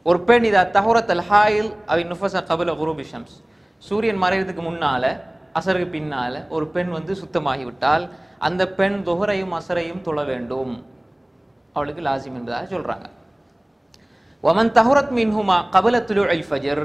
ஒரு பெண் இதை தஹுரத் அல் ஹாயில் அவை நுஃபச கபுல குரூபி ஷம்ஸ் சூரியன் மறைகிறதுக்கு முன்னால அசருக்கு பின்னால ஒரு பெண் வந்து சுத்தமாகிவிட்டால் அந்த பெண் துஹரையும் அசரையும் தொழ வேண்டும். அவளுக்கு லாசிம் என்பதாக சொல்றாங்க. ஒமன் தஹுரத் மின்ஹுமா கபல துலு அல் ஃபஜர்.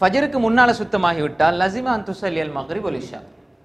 ஃபஜருக்கு முன்னால சுத்தமாகிவிட்டால் லசிமா அன் துசல்லியல் மஹரிப் அல் இஷா.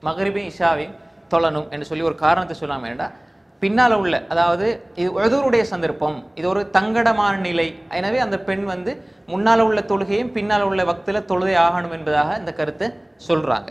மகரிபையும் இஷாவையும் தொழணும் என்று சொல்லி ஒரு காரணத்தை சொல்லாம வேண்டாம் பின்னால உள்ள அதாவது இது உழதூருடைய சந்தர்ப்பம். இது ஒரு தங்கடமான நிலை. எனவே அந்த பெண் வந்து முன்னால் உள்ள தொழுகையும் பின்னால் உள்ள வக்தில் தொழுதை ஆகணும் என்பதாக இந்த கருத்தை சொல்கிறாங்க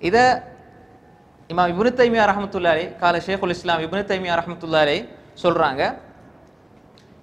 இதை இமா இபுனு தைமியா ரஹமத்துல்லாலே கால ஷேகுல் இஸ்லாம் இபுனு தைமியா ரஹமத்துல்லாலே சொல்கிறாங்க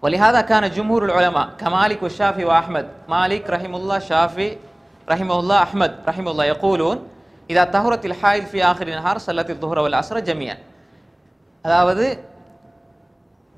வலிஹாதா அக்கான ஜும்ஹூர் உலமா கமாலிக் உஷாஃபி அஹமத். மாலிக் ரஹிமுல்லா ஷாஃபி ரஹிமுல்லா அஹமத் ரஹிமுல்லா யகூலூன் இதா தஹுரத்தில் ஹாயில் ஃபி ஆஹிரின் ஹார் சல்லத்தில் துஹுரவல் அஸ்ர ஜமியன் அதாவது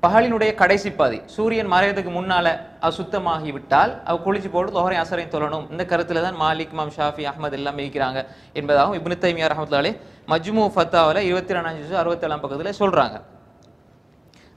பகலினுடைய கடைசி பாதி. சூரியன் மறையதுக்கு முன்னால அவ சுத்தமாகி விட்டால் அவ குளிச்சு போட்டு தொகரை அசரையும் தொழணும். இந்த கருத்துல தான் மாலிக் மாம் ஷாஃபி அஹமது எல்லாம் இருக்கிறாங்க என்பதாகவும் இப்னு தைமியா ரஹமத்துல்லாலே மஜ்மு ஃபத்தாவில் இருபத்தி ரெண்டாம் அறுபத்தேழாம் பக்கத்தில் சொல்றாங்க.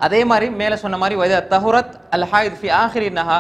அதே மாதிரி மேலே சொன்ன மாதிரி வைத தஹுரத் அல் ஹாயித் ஃபி ஆஹிரி நஹா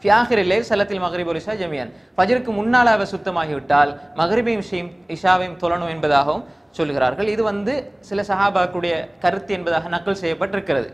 ஃபி ஆஹிரி லேல் சலத்தில் மகரிப் ஒரு இஷா ஜமியன் ஃபஜருக்கு முன்னால் அவ சுத்தமாகிவிட்டால் மகரிபையும் இஷையும் இஷாவையும் தொழணும் என்பதாகவும் சொல்கிறார்கள். இது வந்து சில சஹாபாக்குடைய கருத்து என்பதாக நக்கல் செய்யப்பட்டிருக்கிறது.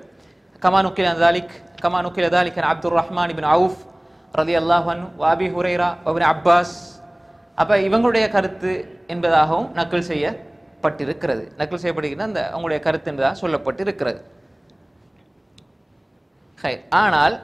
கமா நுக்கில் தாலிக் கமா நுக்கில் தாலிக் அப்துல் ரஹ்மான் இபின் அவுஃப் ரதி அல்லாஹன் வாபி ஹுரைரா வபின் அப்பாஸ் அப்ப இவங்களுடைய கருத்து என்பதாகவும் நக்கல் செய்யப்பட்டிருக்கிறது. நக்கல் செய்யப்படுகிற அந்த அவங்களுடைய கருத்து என்பதாக சொல்லப்பட்டிருக்கிறது. ஆனால்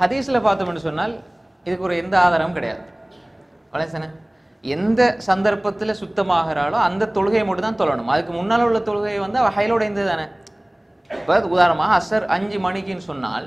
ஹதீஸில் பார்த்தோம்னு சொன்னால் இதுக்கு ஒரு எந்த ஆதாரமும் கிடையாது. வளசன எந்த சந்தர்ப்பத்தில் சுத்தமாகிறாளோ அந்த தொழுகையை மட்டும் தான் தொழணும். அதுக்கு முன்னால் உள்ள தொழுகையை வந்து அவள் ஹைலோட இருந்து தானே இப்போ உதாரணமாக அசர் அஞ்சு மணிக்குன்னு சொன்னால்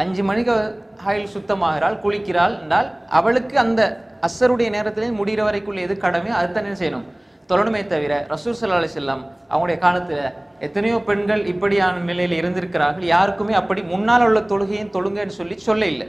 அஞ்சு மணிக்கு அவ ஹைல் சுத்தமாகிறாள் குளிக்கிறாள் என்றால் அவளுக்கு அந்த அசருடைய நேரத்திலே முடிகிற வரைக்குள்ள எது கடமையோ அது தானே செய்யணும். தொழணுமே தவிர ரசூல் சல்லா செல்லம் அவங்களுடைய காலத்தில் எத்தனையோ பெண்கள் இப்படியான நிலையில் இருந்திருக்கிறார்கள். யாருக்குமே அப்படி முன்னால் உள்ள தொழுகையும் தொழுங்கன்னு சொல்லி சொல்ல இல்லை.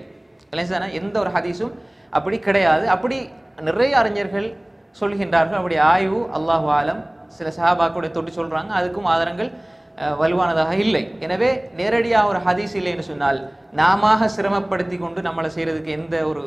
இல்லைங்களா எந்த ஒரு ஹதீஸும் அப்படி கிடையாது. அப்படி நிறைய அறிஞர்கள் சொல்கின்றார்கள். அவருடைய ஆய்வு அல்லாஹ் ஆலம். சில சஹாபாக்களுடைய தொட்டு சொல்கிறாங்க அதுக்கும் ஆதாரங்கள் வலுவானதாக இல்லை. எனவே நேரடியாக ஒரு ஹதீஸ் இல்லைன்னு சொன்னால் நாம சிரமப்படுத்தி கொண்டு நம்மளை செய்கிறதுக்கு எந்த ஒரு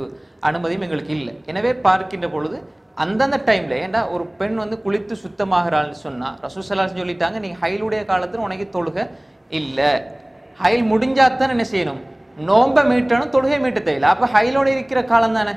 அனுமதியும் எங்களுக்கு இல்லை. எனவே பார்க்கின்ற பொழுது அந்தந்த டைமில் ஏன்டா ஒரு பெண் வந்து குளித்து சுத்தமாகிறாள்னு சொன்னால் ரசூசலாஸ் சொல்லிட்டாங்க நீங்கள் ஹைலுடைய காலத்தில் உனக்கு தொழுக இல்லை. ஹைல் முடிஞ்சாதான் என்ன செய்யணும்? நோம்பை மீட்டணும் தொழுகை மீட்ட தேவையில்லை அப்போ ஹைலோட இருக்கிற காலம் தானே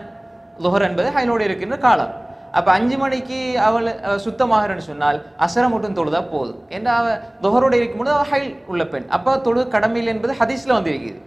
லுஹர் என்பது ஹைலோட இருக்கின்ற காலம். அப்போ அஞ்சு மணிக்கு அவள் அஹ், சுத்தமாகிறன்னு சொன்னால் அசரம் மட்டும் தொழுதா போதும். ஏன்னா அவள் துஹரோட இருக்கும்போது அவள் ஹைல் உள்ள பெண். அப்போ தொழு கடமையில் என்பது ஹதீஸில் வந்திருக்குது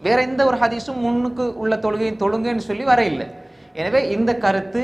வேற எந்த ஒரு ஹதீஸும் முன்னுக்கு உள்ள தொழுகையும் தொழுங்கன்னு சொல்லி வர இல்லை எனவே இந்த கருத்து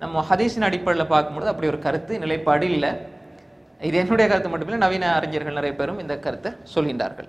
நம்ம ஹதீஸின் அடிப்படையில் பார்க்கும்போது அப்படி ஒரு கருத்து நிலைப்பாடு இல்லை. இது என்னுடைய கருத்து மட்டுமில்லை நவீன அறிஞர்கள் நிறைய பேரும் இந்த கருத்தை சொல்கின்றார்கள்.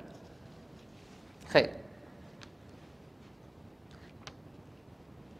ஹை.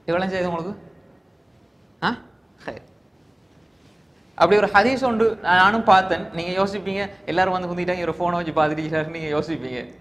எவ்வளோ செய்யுது உங்களுக்கு? ஆ? ஹை. அப்படி ஒரு ஹதீஸ் உண்டு. நானும் பார்த்தேன். நீங்கள் யோசிப்பீங்க. எல்லாரும் வந்து குந்திட்டாங்க. இவர் ஃபோனை வச்சு பார்த்துட்டு நீங்கள் யோசிப்பீங்க.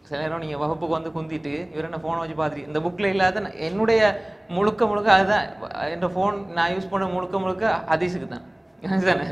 சில நேரம் நீங்கள் வகுப்புக்கு வந்து குந்திட்டு இவர் என்ன ஃபோனை வச்சு பார்த்துட்டு இந்த புக்கில் இல்லாத என்னுடைய முழுக்க முழுக்க அதுதான். என் ஃபோன் நான் யூஸ் பண்ண முழுக்க முழுக்க ஹதீஸுக்கு தான். தானே?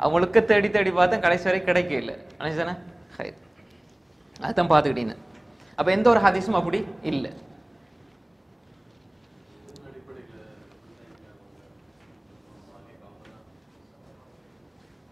முழுக்க தேடி தேடி பார்த்தேன். கடைசி வரை கிடைக்கல தானே? அதுதான் பார்த்துக்கிட்டீங்க. அப்போ எந்த ஒரு ஹதீஸும் அப்படி இல்லை.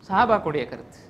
சஹாபாக்குடைய கருத்து.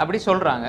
அப்படி சொல்கிறாங்க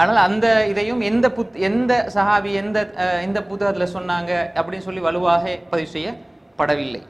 ஆனால் அந்த இதையும் எந்த புத் எந்த சஹாபி எந்த எந்த புத்தகத்தில் சொன்னாங்க அப்படின்னு சொல்லி வலுவாக பதிவு செய்யப்படவில்லை.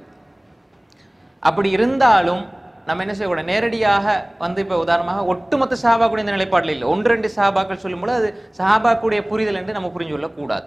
அப்படி இருந்தாலும் நம்ம என்ன செய்யக்கூடாது? நேரடியாக வந்து இப்போ உதாரணமாக ஒட்டுமொத்த சஹாபாக்குடைய இந்த நிலைப்பாடில் இல்லை. ஒன்று ரெண்டு சஹாபாக்கள் சொல்லும்போது அது சஹாபாக்குடைய புரிதல் என்று நம்ம புரிஞ்சு கொள்ளக்கூடாது.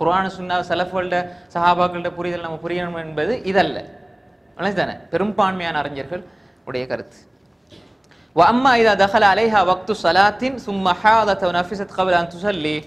குரான் சுன்னா சலஃபுகள்ட சஹாபாக்கள்கிட்ட புரிதல் நம்ம புரியணும் என்பது இதல்ல. தானே பெரும்பான்மையான அறிஞர்கள் உடைய கருத்து. وأما إذا دخل عليها وقت صلاة ثم حاضت ونفست قبل أن تصلي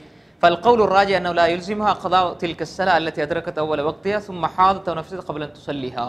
فالقول الراجع أنه لا يلزمها قضاء تلك الصلاة التي أدركت أول وقتها ثم حاضت ونفست قبل أن تصليها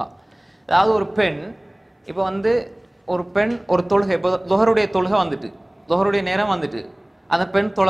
அதாவது ஒரு பெண் இப்போ வந்து ஒரு பெண் ஒரு தொழுகை இப்போ தொஹருடைய தொழுகை வந்துட்டு தொஹருடைய நேரம் வந்துட்டு அந்த பெண் தொழ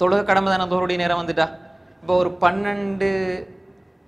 தொழுகை கடமை தானே தொஹருடைய நேரம் வந்துட்டா இப்போ ஒரு பன்னெண்டு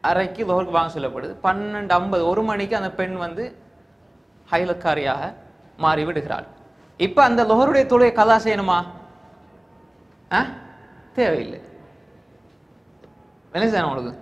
அரைக்கு தொஹருக்கு வாங்க சொல்லப்படுது பன்னெண்டு ஐம்பது ஒரு மணிக்கு அந்த பெண் வந்து ஹைலக்காரியாக மாறி விடுகிறாள் இப்போ அந்த லொஹருடைய தொழுகை கதா செய்யணுமா? ஆ? தேவையில்லை. செய்யணும் உங்களுக்கு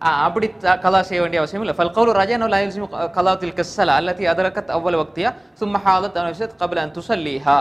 ஆ அப்படி கலா செய்ய வேண்டிய அவசியம் இல்லை. ஃபல்கவுல் ரஜானு லா யல்சிமு கதா தில்க ஸலா அல்லதி அதரக்கத் அவ்வல் வக்தியா? சும்ம ஹாதத் அன் துஸல்லிஹா.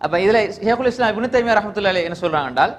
அப்போ இதில் ஷேகுல் இஸ்லாம் இப்னு தைமியா ரஹ்மத்துல்லாஹி என்ன சொல்கிறாங்க என்றால்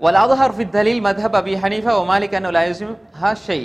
வல் அத்ஹர் ஃபி தலீல் மத்ஹப் அபி ஹனீஃபா வ மாலிக் அன்ஹு லா ஹா ஷை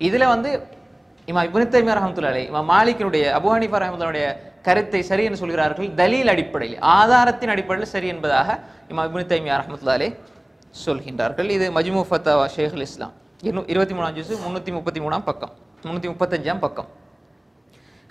இதில் வந்து இமா இப்னு தைமியா ரஹ்மத்துல்லாஹி இமா மாலிக்கினுடைய அபூ ஹனீஃபா ரஹ்மத்துல்லாஹுடைய கருத்தை சரி என்று சொல்கிறார்கள் தலீல் அடிப்படையில். ஆதாரத்தின் அடிப்படையில் சரி என்பதாக இமா இப்னு தைமியா ரஹ்மத்துல்லாஹி சொல்கின்றார்கள். இது மஜ்மு ஃபத்தாவா ஷேகுல் இஸ்லாம். இன்னும் இருபத்தி மூணாம் ஜூஸ் முந்நூற்றி முப்பத்தி மூணாம் பக்கம். முந்நூற்றி முப்பத்தஞ்சாம் பக்கம்.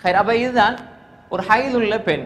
ஹைர் அப்போ இதுதான் ஒரு ஹைல் உள்ள பெண்.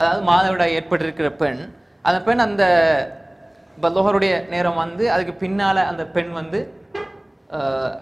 அதாவது மாதவிடாய் ஏற்பட்டிருக்கிற பெண். அந்த பெண் அந்த லோகருடைய நேரம் வந்து அதுக்கு பின்னால் அந்த பெண் வந்து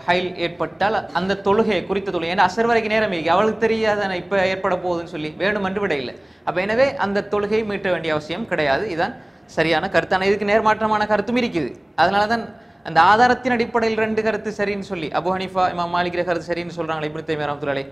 ஹைல் ஏற்பட்டால் அந்த தொழுகை குறித்த தொழுகை. ஏன்னா அசர் வரைக்கும் நேரம் இருக்கு. அவளுக்கு தெரியாத இப்போ ஏற்பட போகுதுன்னு சொல்லி. வேணுமென்று விட இல்லை. அப்போ எனவே அந்த தொழுகை மீட்ட வேண்டிய அவசியம் கிடையாது. இதுதான் சரியான கருத்து. ஆனால் இதுக்கு நேர்மாற்றமான கருத்தும் இருக்குது. அதனால தான் அந்த ஆதாரத்தின் அடிப்படையில் ரெண்டு கருத்து சரின்னு சொல்லி. அபு ஹனிஃபா இமாம் மாளிகிற கருத்து சரின்னு சொல்கிறாங்களே இப்படி தேவையான ரஹ்மத்துல்லாஹி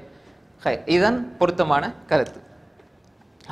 ஹை இதுதான் பொருத்தமான கருத்து.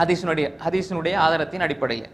ஹதீஸினுடைய ஹதீஸினுடைய ஆதாரத்தின் அடிப்படையில்.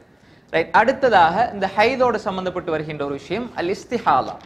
ரைட் அடுத்ததாக இந்த ஹைதோடு சம்பந்தப்பட்டு வருகின்ற ஒரு விஷயம் அல் இஸ்திஹாலா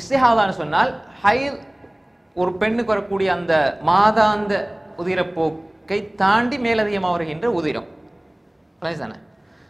இஸ்திஹாலான்னு சொன்னால் ஹைல் ஒரு பெண்ணுக்கு வரக்கூடிய அந்த மாதாந்த உதிரப்போக்கை தாண்டி மேலதிகமாக வருகின்ற உதிரம். தானே?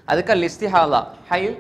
அதுக்கு அல் இஸ்திஹாலா ஹைல்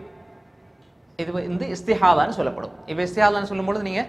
இது வந்து இஸ்திஹாலான்னு சொல்லப்படும். இப்போ இஸ்திஹாலான்னு சொல்லும்பொழுது நீங்கள்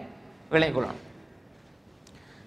விளங்கிக் கொள்ளணும்.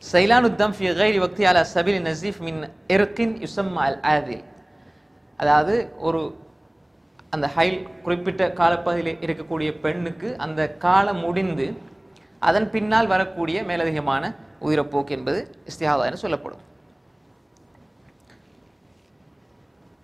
சைலான் உத்தம் ஃபி கைரி வக்தி அலா சபில் நசீஃப் மின் எருக்கின் யுசம் அல் ஆதில். அதாவது ஒரு அந்த ஹைல் குறிப்பிட்ட காலப்பகுதியில் இருக்கக்கூடிய பெண்ணுக்கு அந்த காலம் முடிந்து அதன் பின்னால் வரக்கூடிய மேலதிகமான உயிரப்போக்கு என்பது இஸ்திஹாலா என சொல்லப்படும்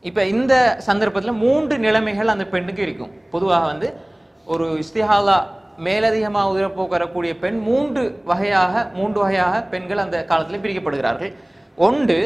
இப்போ இந்த சந்தர்ப்பத்தில் மூன்று நிலைமைகள் அந்த பெண்ணுக்கு இருக்கும் பொதுவாக வந்து ஒரு இஸ்திஹாலா மேலதிகமாக உதிரப்போக்கு வரக்கூடிய பெண் மூன்று வகையாக மூன்று வகையாக பெண்கள் அந்த காலத்தில் பிரிக்கப்படுகிறார்கள் ஒன்று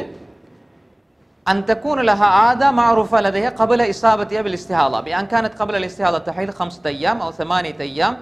أن تكون لها عادة معروفة لديها قبل إصابتها بالاستحاضة بأن كانت قبل الاستحاضة تحيض خمسة أيام أو ثمانية أيام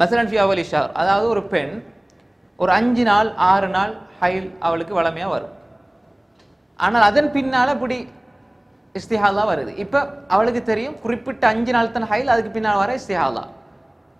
மசலன் ஃபியாவலி ஷார் அதாவது ஒரு பெண் ஒரு அஞ்சு நாள் ஆறு நாள் ஹைல் அவளுக்கு வளமையாக வரும். ஆனால் அதன் பின்னால் இப்படி இஸ்திஹாலா வருது. இப்போ அவளுக்கு தெரியும் குறிப்பிட்ட அஞ்சு நாள் தன் ஹைல் அதுக்கு பின்னால் வர இஸ்திஹாலா.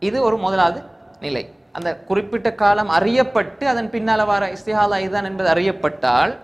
இது ஒரு முதலாவது நிலை. அந்த குறிப்பிட்ட காலம் அறியப்பட்டு அதன் பின்னால் வர இஸ்திஹாலா இதுதான் என்பது அறியப்பட்டால்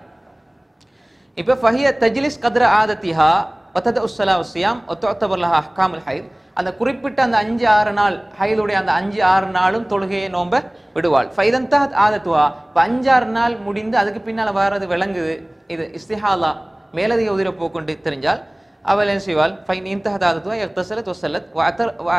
இப்போ ஃபஹிய தஜ்லிஸ் கத்ர ஆதத்திஹா ஒத்தத உஸ்ஸலா உஸ்யாம் ஒத்தொத்தபுல்லா ஹக்காமுல் ஹைல். அந்த குறிப்பிட்ட அந்த அஞ்சு ஆறு நாள் ஹைலுடைய அந்த அஞ்சு ஆறு நாளும் தொழுகையை நோம்ப விடுவாள். ஃபைதந்தா தஹத் ஆதத்துவா? இப்போ அஞ்சாறு நாள் முடிந்து அதுக்கு பின்னால் வர்றது விளங்குது. இது இஸ்திஹாலா மேலதிக உதிரப்போக்குண்டு தெரிஞ்சால் அவள் என்ன செய்வாள்? ஃபைன் இன்தஹத் ஆதத்துவா? எக்தசலத் ஒசல்லத்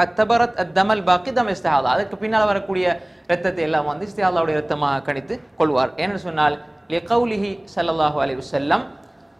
அத்தபரத் தமல் பாக்கி தம் இஸ்திஹாலா. அதுக்கு பின்னால் வரக்கூடிய ரத்தத்தை எல்லாம் வந்து இஸ்திஹாலாவுடைய ரத்தமாக கணித்து கொள்வார். ஏன்னு சொன்னால் லிகௌலிஹி ஸல்லல்லாஹு அலி செல்லம்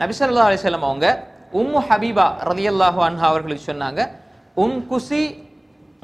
நபி சல்லா அலி செல்லம் அவங்க உம்மு ஹபீபா ரலியல்லாஹு அன்ஹா அவர்களுக்கு சொன்னாங்க உம் குசி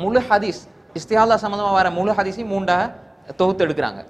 முழு ஹதீஸ். இஸ்திஹாலா சம்மந்தமாக வர முழு ஹதீஸையும் மூண்டாக தொகுத்து எடுக்கிறாங்க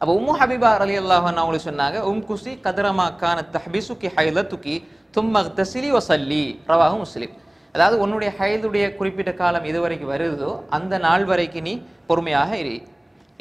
அப்போ உம்மு ஹபீபா அலி அல்லாஹன் அவங்களுக்கு சொன்னாங்க உம் குசி கதரமா கான தஹ்பிசுகி ஹைலத்துகி தும்ம தசிலி வசல்லி. ரவாஹு முஸ்லீம். அதாவது உன்னுடைய ஹைதுடைய குறிப்பிட்ட காலம் எது வரைக்கும் வருதோ அந்த நாள் வரைக்கும் நீ பொறுமையாக இரு.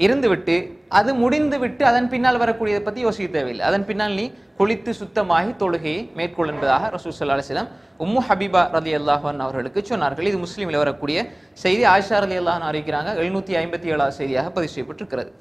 இருந்துவிட்டு அது முடிந்து விட்டு அதன் பின்னால் வரக்கூடியதை பற்றி யோசிக்க தேவையில்லை. அதன் பின்னால் நீ குளித்து சுத்தமாகி தொழுகையை மேற்கொள் என்பதாக ரசூசல்லா அலிஸ்லாம் உம்மு ஹபீபா ரதி அல்லாஹன் அவர்களுக்கு சொன்னார்கள். இது முஸ்லீமில் வரக்கூடிய செய்தி. ஆயிஷா ரலி அல்லாஹன் அறிவிக்கிறாங்க. எழுநூற்றி ஐம்பத்தி ஏழாவது செய்தியாக பதிவு செய்யப்பட்டிருக்கிறது.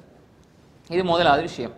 இது முதலாவது விஷயம்.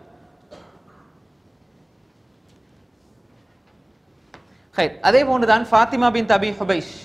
அதே போன்றுதான் ஃபாத்திமா பின் தபி ஹுபைஷ்.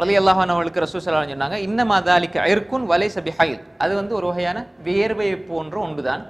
ரலி அல்லாஹான் அவளுக்கு ரசூல் சல்லா சொன்னாங்க இன்னமா தாலிக்கு அயர்க்கும் வலை சபி ஹைல் அது வந்து ஒரு வகையான வியர்வை போன்ற ஒன்றுதான்.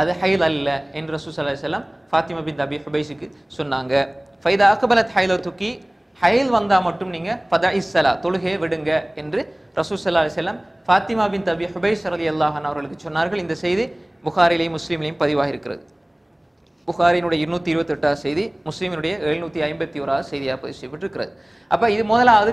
அது ஹைல் அல்ல என்று ரசூல் சல்லா செல்லம் ஃபாத்திமா பின் தபி ஹுபைஷுக்கு சொன்னாங்க. ஃபைதா அக்பலத் ஹைல தூக்கி ஹைல் வந்தால் மட்டும் நீங்கள் ஃபதா இஸ்ஸலா தொழுகையை விடுங்க என்று ரசூல் சல்லா செல்லம் ஃபாத்திமா பின் தபி ஹுபைஸ் ரலி அல்லாஹான் அவர்களுக்கு சொன்னார்கள். இந்த செய்தி புகாரிலையும் முஸ்லீம்லையும் பதிவாக இருக்கிறது புகாரினுடைய இருநூத்தி இருபத்தி எட்டாவது செய்தி முஸ்லீமினுடைய எழுநூத்தி ஐம்பத்தி ஓராவது செய்தியாக பதிவு செய்யப்பட்டிருக்கிறது. அப்போ இது முதலாவது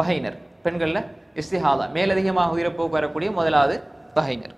வகையினர் பெண்களில் இஸ்திஹாதா. மேலதிகமாக உயிரப்போக்கு வரக்கூடிய முதலாவது வகையினர்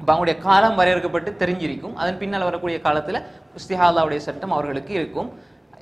இப்போ அவங்களுடைய காலம் வரையறுக்கப்பட்டு தெரிஞ்சிருக்கும். அதன் பின்னால் வரக்கூடிய காலத்தில் இஸ்திஹாதாவுடைய சட்டம் அவர்களுக்கு இருக்கும்.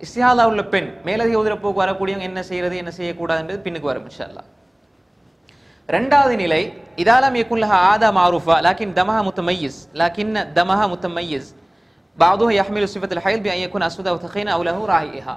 இஸ்திஹாதா உள்ள பெண் மேலதிக உதிரப்போக்கு வரக்கூடியவங்க என்ன செய்யறது என்ன செய்யக்கூடாதுன்றது பின்னுக்கு வரும் இன்ஷா அல்லாஹ் ரெண்டாவது நிலை இதாலம் யக்குல்லஹா ஆதா மாரூஃபா லாக்கின் தமஹா முத்தமையிஸ் லாக்கின் தமஹா முத்தமையிஸ். பாதுஹ யஹ்மிலு சிஃபத்தில் ஹைல் பி ஐயக்குன் அஸ்வதா தகீன அவுலஹு ராஹிஹா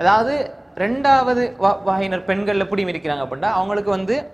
அதாவது ரெண்டாவது வ- வகையினர் பெண்கள் எப்படி இருக்கிறாங்க அப்படின்னா அவங்களுக்கு வந்து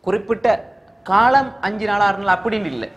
குறிப்பிட்ட காலம் அஞ்சு நாள் ஆறு நாள் அப்படின்னு இல்லை.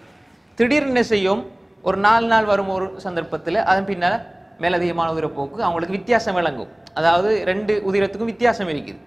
திடீர்னு செய்யும் ஒரு நாலு நாள் வரும் ஒரு சந்தர்ப்பத்தில் அதன் பின்னால் மேலதிகமான உதிரப்போக்கு அவங்களுக்கு வித்தியாசம் விளங்கும். அதாவது ரெண்டு உதிரத்துக்கும் வித்தியாசம் இருக்குது.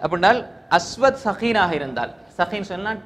அப்படின்னால் அஸ்வத் சஹீனாக இருந்தால் சஹீன் சொன்னால்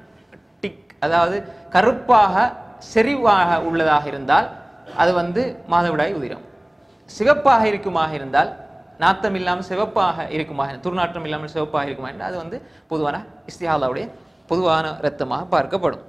டிக் அதாவது கருப்பாக செறிவாக உள்ளதாக இருந்தால் அது வந்து மாதவிடாய் உதிரம். சிவப்பாக இருக்குமாக இருந்தால் நாத்தம் இல்லாமல் சிவப்பாக இருக்குமா துர்நாற்றம் இல்லாமல் சிவப்பாக இருக்குமா என்று அது வந்து பொதுவான இஸ்திஹாலாவுடைய பொதுவான இரத்தமாக பார்க்கப்படும்.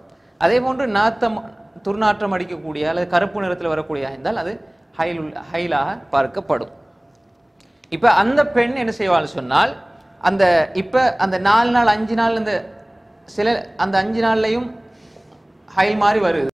அதே போன்று நாத்தம் துர்நாற்றம் அடிக்கக்கூடிய அல்லது கருப்பு நிறத்தில் வரக்கூடியதாக இருந்தால் அது ஹைல் ஹைலாக பார்க்கப்படும். இப்ப அந்த பெண் என்ன செய்வாள் சொன்னால் அந்த இப்ப அந்த நாலு நாள் அஞ்சு நாள் இந்த சில அந்த அஞ்சு நாள்லையும் ஹைல் மாதிரி வருது.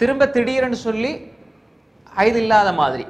திரும்ப திடீர்னு சொல்லி ஹைல் இல்லாத மாதிரி.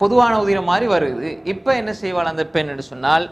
பொதுவான உதிரம் மாதிரி வருது. இப்போ என்ன செய்வாள் அந்த பெண் என்று சொன்னால்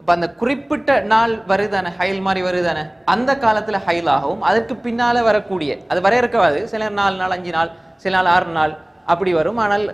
இப்போ அந்த குறிப்பிட்ட நாள் வருதானே? ஹைல் மாதிரி வருதானே? அந்த காலத்தில் ஹைல் ஆகவும் அதற்கு பின்னால் வரக்கூடிய அது வரையறுக்காது. சில நாலு நாள் அஞ்சு நாள் சில நாள் ஆறு நாள் அப்படி வரும். ஆனால்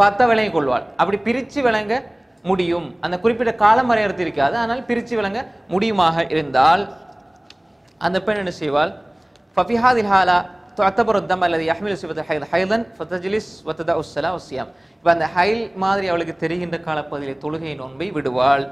பார்த்தா விளங்கி கொள்வாள். அப்படி பிரித்து விளங்க முடியும். அந்த குறிப்பிட்ட காலம் வரையறுத்து இருக்காது. ஆனால் பிரித்து விளங்க முடியுமாக இருந்தால் அந்த பெண் என்ன செய்வாள்? ஃபபிஹாதில் ஹாலா تعتبر الدم الذي يحمل صفة الحيض حيضا فتجلس وتدع الصلاة والصيام இப்போ அந்த ஹைல் மாதிரி அவளுக்கு தெரிகின்ற காலப்பகுதியில் தொழுகை நோன்பை விடுவாள்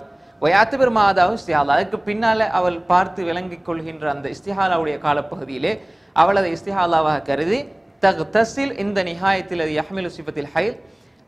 வயாத்துபெர் மாதாவும் இஸ்திஹாலா அதுக்கு பின்னால அவள் பார்த்து விளங்கிக் கொள்கின்ற அந்த இஸ்திஹாலாவுடைய காலப்பகுதியிலே அவள் அதை இஸ்திஹாலாவாக கருதி தக் தசில் இந்த நிகாயத்தில் அது யஹ்மிலு சிபத்தில் ஹைல்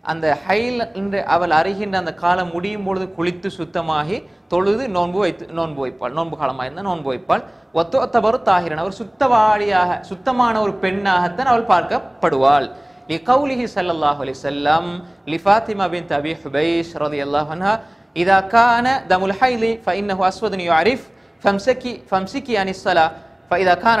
அந்த ஹைல் என்று அவள் அறிகின்ற அந்த காலம் முடியும் பொழுது குளித்து சுத்தமாகி தொழுது நோன்பு வைத்து நோன்பு வைப்பாள் நோன்பு காலமாக இருந்தால் நோன்பு வைப்பாள் ஒத்த ஒத்தபரு தாகிரன் அவர் சுத்தவாடியாக சுத்தமான ஒரு பெண்ணாகத்தான் அவள் பார்க்கப்படுவாள் لقوله صلى الله عليه وسلم لفاطمة بنت أبي حبيش رضي الله عنها إذا كان دم الحيض فإنه أسود يعرف فامسكي فامسكي عن الصلاة فإذا كان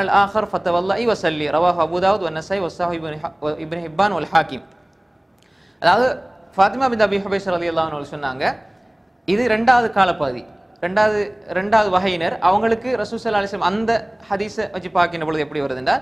الآخر فتولئي وسلي رواه أبو داود والنسائي والصحيح ابن حبان والحاكم அதாவது ஃபாத்திமா பின் அபி ஹுபைஸ் அலி அன்ஹு சொன்னாங்க இது ரெண்டாவது காலப்பகுதி ரெண்டாவது ரெண்டாவது வகையினர். அவங்களுக்கு ரசூசல் ஸல்லல்லாஹு அந்த ஹதீஸை வச்சு பார்க்கின்ற பொழுது எப்படி வருதுன்னா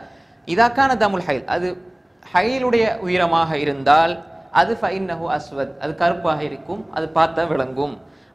இதாக்கான தமுல் ஹைல் அது ஹைலுடைய உயரமாக இருந்தால் அது ஃபைன்னஹு அஸ்வத் அது கருப்பாக இருக்கும் அது பார்த்தா விளங்கும்.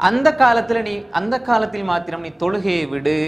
அந்த காலத்தில் நீ அந்த காலத்தில் மாத்திரம் நீ தொழுகையை விடு.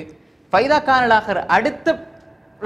ஃபைதா கானலாகர் அடுத்த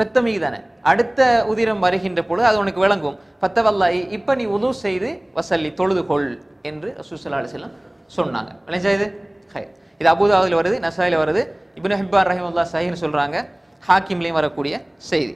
ரத்தம் தானே அடுத்த உதிரம் வருகின்ற பொழுது அது உனக்கு விளங்கும். பத்தவல்லாய் இப்ப நீ உது செய்து வசல்லி தொழுதுகொள் என்று சுசலா அலிசல்லாம் சொன்னாங்க. நினைச்சா இது? ஹை இது அபுதாவில் வருது நசாயில் வருது இப்னு ஹிப்பான் ரஹிமுல்லா சஹின்னு சொல்றாங்க ஹாக்கிம்லேயும் வரக்கூடிய செய்தி.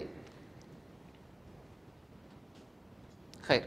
ஹைர்.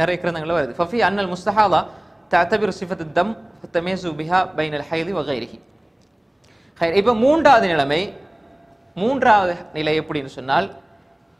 நிறைய கிரந்தங்களில் வருது. ஃபஃபி அன்னல் முஸ்தஹாலா தத்தபிர் சிஃபத் தம் தமேசு பிஹா பைனல் ஹைலி வகைரிஹி இப்போ மூன்றாவது நிலைமை மூன்றாவது நிலை எப்படின்னு சொன்னால்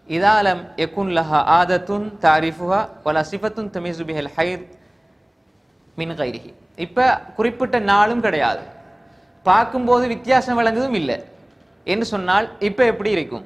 இதாலம் எக்குன் லஹா ஆதத்துன் தாரிஃபுஹா வலா சிஃபத்துன் தமிசுபிஹல் ஹைத் மின் கைரிஹி. இப்போ குறிப்பிட்ட நாளும் கிடையாது. பார்க்கும்போது வித்தியாசம் விளங்குதும் இல்லை. என்று சொன்னால் இப்போ எப்படி இருக்கும்?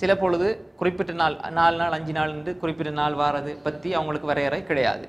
சில பொழுது குறிப்பிட்ட நாள் நாலு நாள் அஞ்சு நாள் என்று குறிப்பிட்ட நாள் வாரது பற்றி அவங்களுக்கு வரையறை கிடையாது.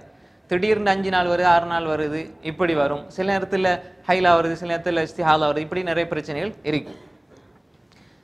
திடீர்னு அஞ்சு நாள் வருது ஆறு நாள் வருது இப்படி வரும். சில நேரத்தில் ஹைலா வருது சில நேரத்தில் இஸ்திஹாலா வருது இப்படி நிறைய பிரச்சனைகள் இருக்குது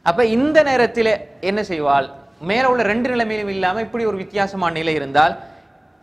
அப்ப இந்த நேரத்தில் என்ன செய்வாள்? மேல உள்ள ரெண்டு நிலைமையிலும் இல்லாம இப்படி ஒரு வித்தியாசமான நிலை இருந்தால்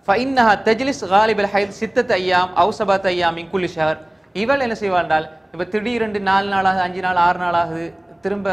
ஃபைன்னஹா தஜ்லிஸ் காலிபல் ஹைத் சித்தத் ஐயாம் அவுசபாத் ஐயாம் இங்குலி ஷஹர் இவள் என்ன செய்வாள் என்றால் இப்ப திடீரென்று நாலு நாள் அஞ்சு நாள் ஆறு நாள் ஆகுது திரும்ப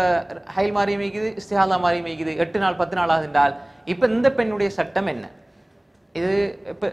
ஹைல் மாறி மேய்க்குது இஸ்திஹாலா மாறி மேய்க்குது எட்டு நாள் பத்து நாள் ஆகுது என்றால் இப்ப இந்த பெண்ணுடைய சட்டம் என்ன? இது இப்போ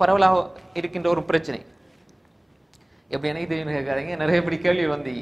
பரவலாக இருக்கின்ற ஒரு பிரச்சனை. எப்படி என்ன தெரியும் கேட்காதீங்க நிறைய இப்படி கேள்வி வந்து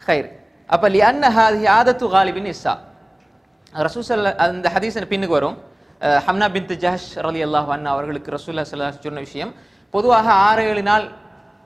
ஹைர் அப்போ லி அன்ன ஆதத்து காலிபின் இஸ்ஸா ரசூசல்ல அந்த ஹதீஸ் பின்னுக்கு வரும் ஹம்னா பின் ஜஹஷ் ரலி அல்லாஹ் அண்ணா அவர்களுக்கு ரசூல்லா ஸல்லல்லாஹு சொன்ன விஷயம் பொதுவாக ஆறு ஏழு நாள்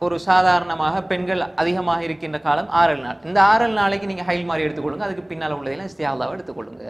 ஒரு சாதாரணமாக பெண்கள் அதிகமாக இருக்கின்ற காலம் ஆறு ஏழு நாள் இந்த ஆறு ஏழு நாளைக்கு நீங்கள் ஹைல் மாதிரி எடுத்துக்கொள்ளுங்க அதுக்கு பின்னால் உள்ளதெல்லாம் இஸ்தியாலாவை எடுத்துக்கொள்ளுங்க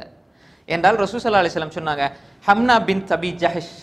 என்றால் ரசூல் ஸல்லல்லாஹு அலைஹி வஸல்லம் சொன்னாங்க ஹம்னா பின் தபி ஜஹஷ்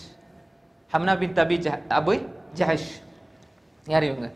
ஹம்னா பின் தபி ஜஹ அபு ஜஹஷ் யார் இவங்க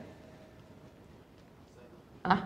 ஆ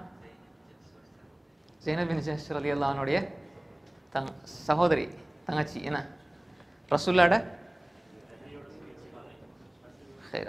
ஜெயினப் பின் ஜஹஷ் தங் சகோதரி தங்கச்சி என்ன? ரசூல்லாட? சரி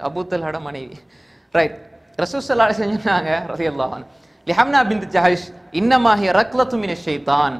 மனைவி. ரைட் ரசூல் சல்லா செஞ்சாங்க அல்லாஹான் லிஹம்னா பின் ஜஹஷ் இன்னமாகிய ரக்லத்துமின ஷைத்தான்.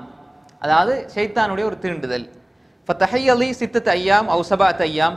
அதாவது ஷைத்தானுடைய ஒரு தீண்டுதல் ஃபத்தஹையலி சித்தத் ஐயாம் அவு சபாத் ஐயாம்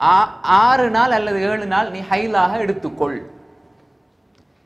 ஆ ஆறு நாள் அல்லது ஏழு நாள் நீ ஹைலாக எடுத்துக்கொள்.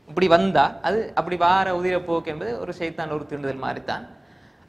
இப்படி வந்தா அது அப்படி வார உதிரப்போக்கு என்பது ஒரு சைத்தான் ஒரு தீண்டுதல் மாதிரி தான்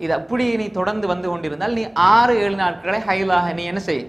இது அப்படி நீ தொடர்ந்து வந்து கொண்டிருந்தால் நீ ஆறு ஏழு நாட்களை ஹைலாக நீ என்ன செய்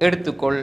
எடுத்துக்கொள்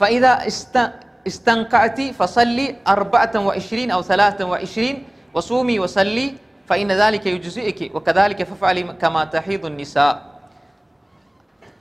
فإذا است- استنقعت فصلي أربعة وعشرين أو ثلاثة وعشرين وصومي وصلي فإن ذلك يجزئك وكذلك فافعلي كما تحيض النساء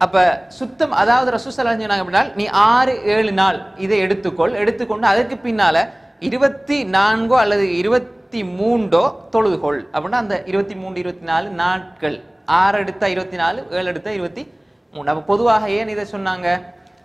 அப்போ சுத்தம் அதாவது ரசூசல்லா சொன்னாங்க அப்படின்னா நீ ஆறு ஏழு நாள் இதை எடுத்துக்கொள். எடுத்துக்கொண்டு அதற்கு பின்னால் இருபத்தி நான்கோ அல்லது இருபத்தி மூன்றோ தொழுதுகொள். அப்படின்னா அந்த இருபத்தி மூன்று இருபத்தி நாலு நாட்கள். ஆறு எடுத்தா இருபத்தி நாலு ஏழு எடுத்தா இருபத்தி மூணு அப்போ பொதுவாக ஏன் இதை சொன்னாங்க?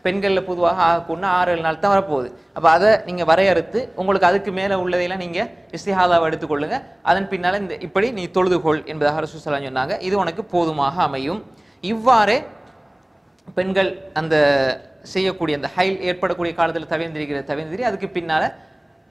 பெண்களில் பொதுவாக ஆகக்கூடனா ஆறு ஏழு நாள் தான் வரப்போகுது. அப்போ அதை நீங்கள் வரையறுத்து உங்களுக்கு அதுக்கு மேலே உள்ளதையெல்லாம் நீங்கள் இஸ்திஹாதாவை எடுத்துக்கொள்ளுங்க. அதன் பின்னால் இந்த இப்படி நீ தொழுதுகொள் என்பதாக ரசூசல்லா சொன்னாங்க. இது உனக்கு போதுமாக அமையும். இவ்வாறே பெண்கள் அந்த செய்யக்கூடிய அந்த ஹைல் ஏற்படக்கூடிய காலத்தில் தவிர்ந்திருக்கிற தவிர்ந்திரி அதுக்கு பின்னால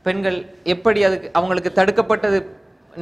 பெண்கள் எப்படி அதுக்கு அவங்களுக்கு தடுக்கப்பட்டது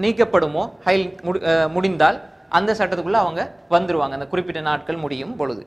நீக்கப்படுமோ ஹைல் முடி முடிந்தால் அந்த சட்டத்துக்குள்ளே அவங்க வந்துருவாங்க. அந்த குறிப்பிட்ட நாட்கள் முடியும் பொழுது.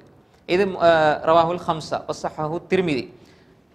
இது ரவாஹுல் ஹம்சா வசஹாஹு திருமிதி.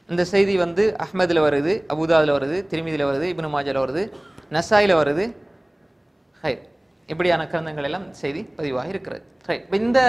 இந்த செய்தி வந்து அஹ்மதில் வருது அபுதாதுல வருது திருமிதியில் வருது இப்னு மாஜில் வருது நசாயில் வருது. ஹை இப்படியான கிரந்தங்கள் எல்லாம் செய்தி பதிவாக இருக்கிறது. ரைட் இந்த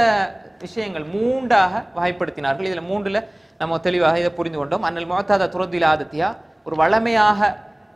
விஷயங்கள் மூன்றாக வகைப்படுத்தினார்கள் இதில் மூன்றில் நம்ம தெளிவாக இதை புரிந்து கொண்டோம். அண்ணல் மோத்தாத துரதில ஆதித்யா ஒரு வளமையாக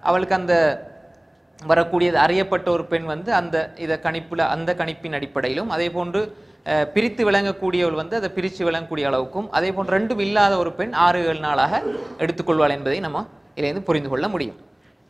அவளுக்கு அந்த வரக்கூடியது அறியப்பட்ட ஒரு பெண் வந்து அந்த இதை கணிப்பில் அந்த கணிப்பின் அடிப்படையிலும் அதே போன்று பிரித்து விளங்கக்கூடியவள் வந்து அதை பிரித்து விளங்கக்கூடிய அளவுக்கும் அதே போன்று ரெண்டும் இல்லாத ஒரு பெண் ஆறு ஏழு நாளாக எடுத்துக்கொள்வாள் என்பதை நம்ம இதிலேருந்து புரிந்து கொள்ள முடியும்.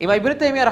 இவை இப்னு தைமியா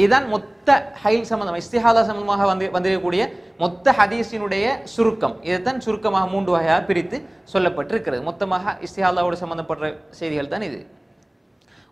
இதுதான் மொத்த ஹைல் சம்பந்தம் இஸ்திஹாலா சம்பந்தமாக வந்து வந்திருக்கக்கூடிய மொத்த ஹதீஸினுடைய சுருக்கம். இதைத்தான் சுருக்கமாக மூன்று வகையாக பிரித்து சொல்லப்பட்டிருக்கிறது. மொத்தமாக இஸ்திஹாலாவோடு சம்பந்தப்பட்ட செய்திகள் தான் இது.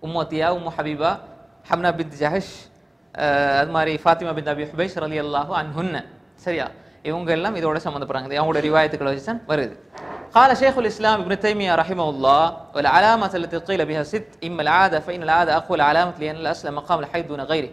உம்மோத்தியா உம்மு ஹபீபா ஹம்னா பின் ஜஹஷ் அது மாதிரி ஃபாத்திமா பின் அபி ஹுபைஸ் அலி அல்லாஹு அன்ஹுன்ன. சரியா? இவங்க எல்லாம் இதோட சம்மந்தப்படுறாங்க இது அவங்களோட ரிவாயத்துக்களை வச்சு தான் வருது. قال شيخ الإسلام ابن تيمية رحمه الله والعلامة التي قيل بها ست إما العادة فإن العادة أقوى العلامة لأن الأصل مقام الحيض دون غيره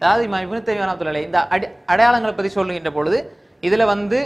அதாவது இமாம் இப்னு தைமியா ரஹ்மத்துல்லாஹி இந்த அடி அடையாளங்களை பற்றி சொல்லுகின்ற பொழுது இதுல வந்து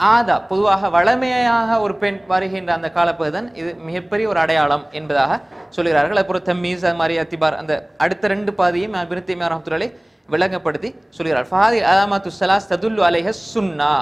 ஆதா பொதுவாக வளமையாக ஒரு பெண் வருகின்ற அந்த காலப்பகுதான் இது மிகப்பெரிய ஒரு அடையாளம் என்பதாக சொல்கிறார்கள் அப்புறம் தம்மீஸ் அது மாதிரி அத்திபார் அந்த அடுத்த ரெண்டு பாதியும் இப்னு தைமியா ரஹ்மத்துல்லாஹி விளங்கப்படுத்தி சொல்கிறார் ஃபாதி அலாமத்து சலாஸ் ததுல்லு அலைஹ சுன்னா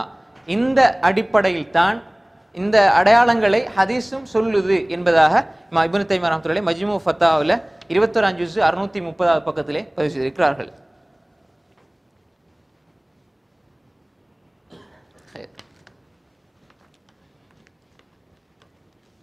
இந்த அடிப்படையில் தான் இந்த அடையாளங்களை ஹதீஸும் சொல்லுது என்பதாக இபுன் தைமா தைமியா மஜிமு மஜ்மு ஃபத்தாவில் இருபத்தொராம் அஞ்சு அறுநூத்தி முப்பதாவது பக்கத்திலே பதிவு செய்திருக்கிறார்கள்.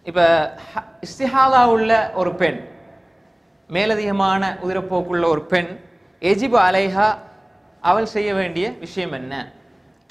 இப்போ ஹ- இஸ்திஹாலா உள்ள ஒரு பெண் மேலதிகமான உதிரப்போக்குள்ள ஒரு பெண் எஜிபு அலைஹா அவள் செய்ய வேண்டிய விஷயம் என்ன?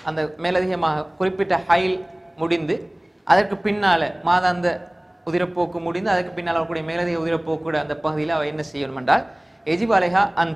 அந்த மேலதிகமாக குறிப்பிட்ட ஹைல் முடிந்து அதற்கு பின்னால மாதாந்த உதிரப்போக்கு முடிந்து அதற்கு பின்னால் அவர்களுடைய மேலதிக உதிரப்போக்கு அந்த பகுதியில் அவள் என்ன செய்யணும் என்றால் எஜிப் அலைஹா அன்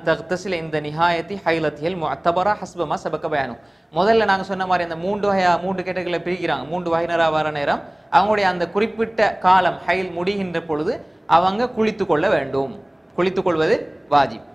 இந்த நிஹாயத்தி ஹைலத்தியல் அத்தபரா ஹஸ்பமா சபக்க பயணம் முதல்ல நாங்கள் சொன்ன மாதிரி அந்த மூன்று வகையா மூன்று கேட்டகளை பிரிக்கிறாங்க. மூன்று வகையினராக வர நேரம் அவங்களுடைய அந்த குறிப்பிட்ட காலம் ஹைல் முடிகின்ற பொழுது அவங்க குளித்து கொள்ள வேண்டும். குளித்துக் கொள்வது வாஜிப்.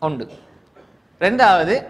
உண்டு ரெண்டாவது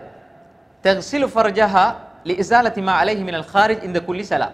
தஹசில் ஃபர்ஜஹா லி இசாலத்திமா மா அலைஹி ஹாரிஜ் இந்த குல்லி சலா.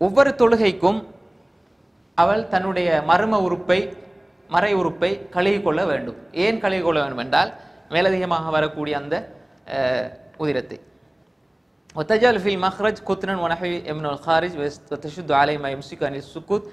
ஒவ்வொரு தொழுகைக்கும் அவள் தன்னுடைய மர்ம உறுப்பை மறை உறுப்பை கழுகி கொள்ள வேண்டும். ஏன் கழுகி கொள்ள வேண்டும் என்றால் மேலதிகமாக வரக்கூடிய அந்த உதிரத்தை. ஒத்தஜால் ஃபில் மஹ்ரஜ் குத்ரன் ஒனஹி எம்னுல் ஹாரிஜ் வெத்தஷுத் ஆலை மயம்சிக் அனில் சுக்குத்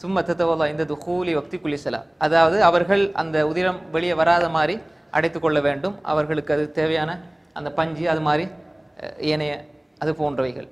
சும்ம தத்தவல்லா இந்த துஹூலி வக்தி குலிசலா அதாவது அவர்கள் அந்த உதிரம் வெளியே வராத மாதிரி அடைத்து கொள்ள வேண்டும். அவர்களுக்கு அது தேவையான அந்த பஞ்சு அது மாதிரி ஏனைய அது போன்றவைகள்.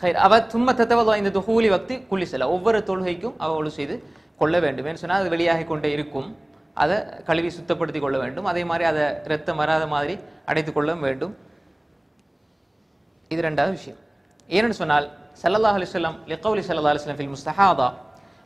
ஹைர் அவ சும்மா தத்தவதோ இந்த துஹூலி வக்தி குள்ளி செல்ல ஒவ்வொரு தொழுகைக்கும் அவ ஒழு செய்து கொள்ள வேண்டும் என்று சொன்னால் அது வெளியாகி கொண்டே இருக்கும் அதை கழுவி சுத்தப்படுத்தி கொள்ள வேண்டும் அதே மாதிரி அதை ரத்தம் வராத மாதிரி அடைத்து கொள்ள வேண்டும் இது ரெண்டாவது விஷயம் ஏன்னு சொன்னால் ஸல்லல்லாஹு அலிஸ்லாம் வஸல்லம் சல்லா அலிஸ்லாம் ஃபில் முஸ்தஹாதா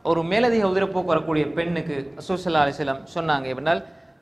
ஒரு மேலதிக உதிரப்போக்கு வரக்கூடிய பெண்ணுக்கு ரசூல் சல்லா அலிஸ்லாம் சொன்னாங்க எப்படினால்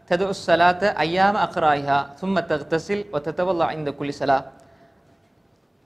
தது சலாத்த ஐயாம அக்ராயிஹா சும்ம தக்தசில் ஒ தத்தவல்லா இந்த குல்லி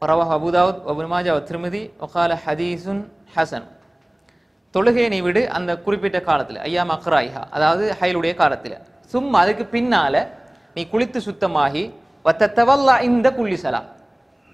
ரவாஹ் அபுதாவுத் வபுன் திருமதி ஒகால ஹதீசுன் ஹசன் தொழுகையை நீ விடு அந்த குறிப்பிட்ட காலத்தில் ஐயா மக்ராய்ஹா அதாவது ஹயலுடைய காலத்தில் சும்மா அதுக்கு பின்னால நீ குளித்து சுத்தமாகி வத்தத்தவல்லா இந்த குள்ளி சலா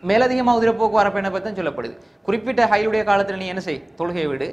மேலதிகமாக உதிரப்போக்கு வரப்ப என்ன பற்றி சொல்லப்படுது குறிப்பிட்ட ஹைலுடைய காலத்தில் நீ என்ன செய் தொழுகையை விடு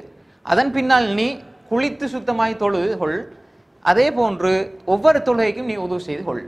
அதன் பின்னால் நீ குளித்து சுத்தமாகி தொழு கொள் அதே போன்று ஒவ்வொரு தொழுகைக்கும் நீ உதவு செய்து கொள்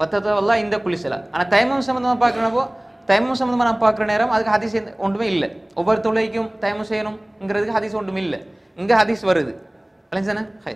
வத்தத்தவல்லா இந்த குளிசலா ஆனால் தைமம் சம்மந்தமாக பார்க்குறப்போ தைமம் சம்மந்தமாக நான் பார்க்குற நேரம் அதுக்கு ஹதீஸ் ஒன்றுமே இல்லை ஒவ்வொரு தொழுகைக்கும் தயமம் செய்யணுங்கிறதுக்கு ஹதீஸ் ஒன்றுமே இல்லை இங்கே ஹதீஸ் வருது ஹை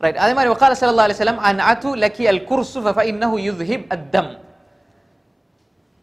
ரைட் அதே மாதிரி வக்கால சல்லா அலைஹி வஸல்லம் அன் அத்து லக்கி அல் குர்சு இன்னஹு யுذஹிப் அத்தம்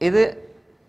இது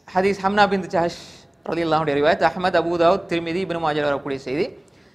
ஹதீஸ் ஹம்னா பின் ஜஹஷ் ரலி அல்லாஹுடைய ரிவாயத் Ahmad Abu Dawud Tirmidhi Ibn வரக்கூடிய செய்தி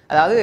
அதாவது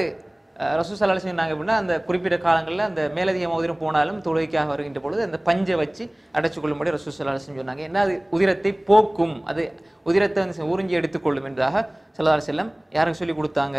ரசூ சல்லா சொன்னாங்க அப்படின்னா அந்த குறிப்பிட்ட காலங்களில் அந்த மேலதிக உதிரம் போனாலும் தொழுகைக்காக வருகின்ற பொழுது அந்த பஞ்சை வச்சு அடைச்சு கொள்ளும்படி ரசூ சல்லா சொன்னாங்க. ஏன்னா அது? உதிரத்தை போக்கும். அது உதிரத்தை வந்து உறிஞ்சி எடுத்துக்கொள்ளும் என்றாக சல்லா செல்லம் யாருக்கு சொல்லி கொடுத்தாங்க?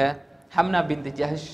ஹம்னா பிந்து ஜஹஷ்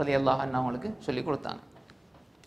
ரதி அன்ஹு அவங்களுக்கு சொல்லி கொடுத்தாங்க.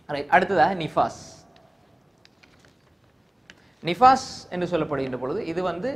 ரைட் அடுத்ததாக நிஃபாஸ். நிஃபாஸ் என்று சொல்லப்படுகின்ற பொழுது இது வந்து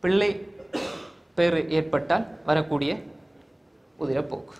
பிள்ளை பேர் ஏற்பட்டால் வரக்கூடிய உதிரப்போக்கு.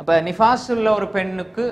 அப்போ நிஃபாஸ் உள்ள ஒரு பெண்ணுக்கு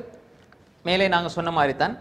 மேலே நாங்கள் சொன்ன மாதிரி தான்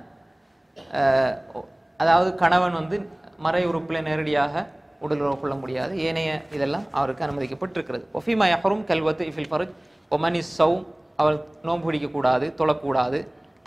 அதாவது கணவன் வந்து மறை உறுப்பில் நேரடியாக உடல் உறவு கொள்ள முடியாது. ஏனைய இதெல்லாம் அவருக்கு அனுமதிக்கப்பட்டிருக்கிறது. ஒஃபிமா யஹரும் கல்வத்து இஃபில் ஃபருஜ் ஒமனி சௌம் அவள் நோன்பு பிடிக்கக்கூடாது தொழக்கூடாது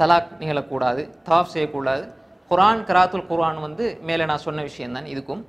தலாக் நிகழக்கூடாது தவாஃப் செய்யக்கூடாது. குரான் கராத்துல் குர்ஆன் வந்து மேலே நான் சொன்ன விஷயம்தான் இதுக்கும்.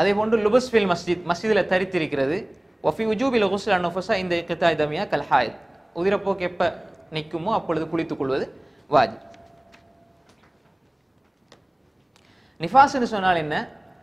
அதே போன்று லுபஸ்ஃபில் மஸ்ஜித் மஸ்ஜிதில் தரித்திருக்கிறது. ஒஃபி உஜூபில் குஸ்ல் அனுஃபஸா இந்த கித்தாய் தமியா கல்ஹாயத் உதிரப்போக்கு எப்போ நிற்குமோ அப்பொழுது குளித்துக் கொள்வது வாஜி. நிஃபாஸ்னு சொன்னால் என்ன?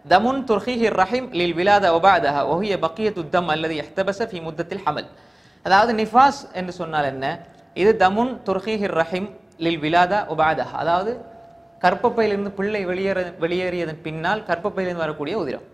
தமுன் துர்ஹிஹி ரஹிம் லில் விலாத ஒபாதஹ ஒஹிய பக்கியத்து தம் அல்லது எஹ்தபச ஃபி முத்தத்தில் ஹமல். அதாவது நிஃபாஸ் என்று சொன்னால் என்ன? இது தமுன் துர்ஹிஹி ரஹிம் லில் விலாதா ஒபாதஹ அதாவது கற்பப்பையிலிருந்து பிள்ளை வெளியேற வெளியேறியதன் பின்னால் கற்பப்பையிலிருந்து வரக்கூடிய உதிரம்.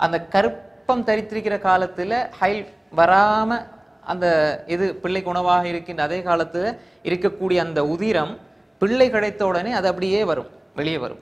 அந்த கற்பம் தரித்திருக்கிற காலத்தில் ஹைல் வராமல் அந்த இது பிள்ளைக்கு உணவாக இருக்கின்ற அதே காலத்தில் இருக்கக்கூடிய அந்த உதிரம் பிள்ளை கிடைத்த உடனே அது அப்படியே வரும் வெளியே வரும்.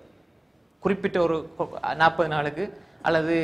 குறிப்பிட்ட ஒரு நாற்பது நாளுக்கு அல்லது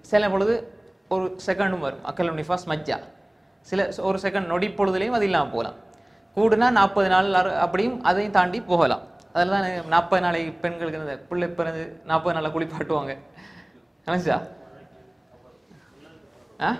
சில பொழுது ஒரு செகண்டும் வரும். அக்கல் நிஃபாஸ் மஜ்ஜா. சில ஒரு செகண்ட் நொடி பொழுதுலையும் அது இல்லாமல் போகலாம். கூடுனா நாற்பது நாள் அப்படியும் அதையும் தாண்டி போகலாம். அதில் தான் நாற்பது நாளை பெண்களுக்கு இந்த பிள்ளை பிறந்து நாற்பது நாளில் குளிப்பாட்டுவாங்க. நினச்சா? ஆ?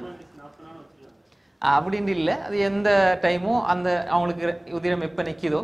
அப்படின்னு இல்லை. அது எந்த டைமும் அந்த அவங்களுக்கு உதிரம் எப்போ நிற்கிதோ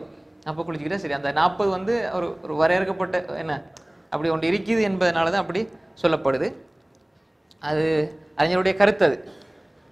அப்போ குளிச்சுக்கிட்டா சரி. அந்த நாற்பது வந்து ஒரு ஒரு வரையறுக்கப்பட்ட என்ன அப்படி ஒன்று இருக்குது என்பதனால தான் அப்படி சொல்லப்படுது. அது அறிஞருடைய கருத்து அது.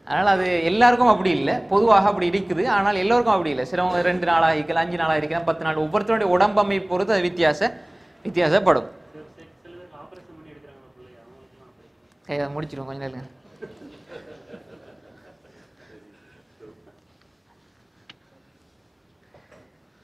அதனால் அது எல்லாருக்கும் அப்படி இல்லை. பொதுவாக அப்படி இருக்குது. ஆனால் எல்லோருக்கும் அப்படி இல்லை. சிலவங்க ரெண்டு நாளாக இருக்கலாம் அஞ்சு நாளாக இருக்கலாம் பத்து நாள். ஒவ்வொருத்தருடைய உடம்பமைப்பு பொறுத்து அது வித்தியாச வித்தியாசப்படும். முடிச்சிடும் கொஞ்ச நேரம்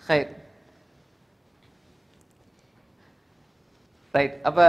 ஹைர் ரைட் அப்ப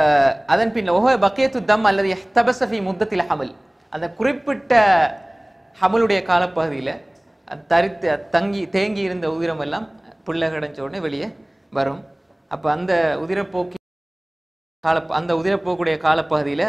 அதன் பின் ஓஹோ பக்கேத்து தம் அல்லது எஹ்தபஸ முத்தத்தில் ஹமல். அந்த குறிப்பிட்ட ஹமலுடைய காலப்பகுதியில் தரித்து தங்கி தேங்கி இருந்த உதிரம் எல்லாம் பிள்ளை கிடைச்ச உடனே வெளியே வரும். அப்போ அந்த உதிரப்போக்கி கால அந்த உதிரப்போக்குடைய காலப்பகுதியில்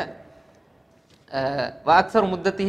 வாக்சர் முத்தத்தி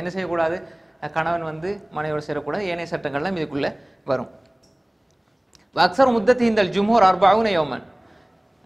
என்ன செய்யக்கூடாது? கணவன் வந்து மனைவியோடு சேரக்கூடாது. ஏனைய சட்டங்கள்லாம் இதுக்குள்ளே வரும். அக்சர் முத்தத்தி இந்த ஜும்ஹூர் அர்பாவுன யோமன்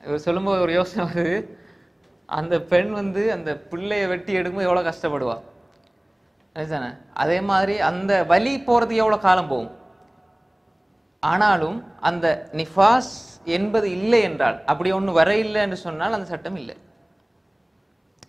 இவர் சொல்லும்போது ஒரு யோசனை வருது. அந்த பெண் வந்து அந்த பிள்ளையை வெட்டி எடுக்கும்போது எவ்வளோ கஷ்டப்படுவா? தானே அதே மாதிரி அந்த வலி போகிறதுக்கு எவ்வளோ காலம் போகும்? ஆனாலும் அந்த நிஃபாஸ் என்பது இல்லை என்றால் அப்படி ஒன்று வர இல்லை என்று சொன்னால் அந்த சட்டம் இல்லை.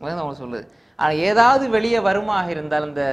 அவங்க சொல்லுது. ஆனால் ஏதாவது வெளியே வருமாக இருந்தால் அந்த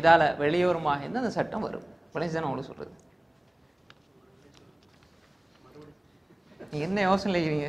இதால் வெளியே வருமாக இருந்தால் அந்த சட்டம் வரும். தான் அவங்களுக்கு சொல்றது. என்ன யோசனை இல்லைங்க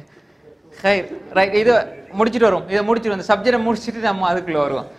ஹை ரைட் இது முடிச்சுட்டு வரும் இதை முடிச்சுட்டு வந்து சப்ஜெக்டை முடிச்சுட்டு நம்ம அதுக்குள்ளே வருவோம்.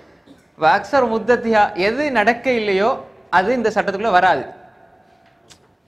அக்சர் முத்தத்தியா எது நடக்க இல்லையோ அது இந்த சட்டத்துக்குள்ளே வராது.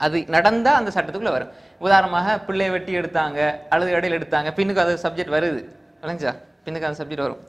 அது நடந்தால் அந்த சட்டத்துக்குள்ளே வரும். உதாரணமாக பிள்ளையை வெட்டி எடுத்தாங்க அல்லது இடையில எடுத்தாங்க பின்னுக்கு அது சப்ஜெக்ட் வருது. விளைஞ்சா பின்னுக்கு அந்த சப்ஜெக்ட் வரும்.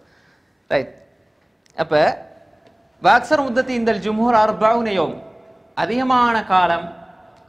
ரைட் அப்போ வாக்சர் முத்தத்தி இந்த ஜும்ஹூர் அர்பாவுனையோம் அதிகமான காலம்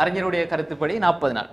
அறிஞருடைய கருத்துப்படி நாற்பது நாள்.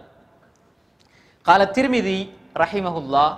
قال الترمذي رحمه الله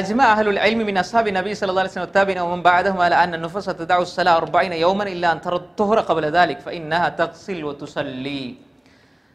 أجمع أهل العلم من أصحاب النبي صلى الله عليه وسلم والتابعين ومن بعدهم على أن النفس تدع الصلاة أربعين يوما إلا أن ترى الطهر قبل ذلك فإنها تغسل وتصلي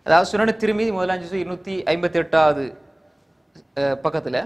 அதாவது சுனன திருமதி முதலாம் ஜூஸ் இருநூத்தி ஐம்பத்தி எட்டாவது பக்கத்தில்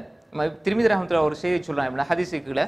திருமதி ரஹமத்துல ஒரு செய்தி சொல்றாங்க ஹதீஸுக்குள்ள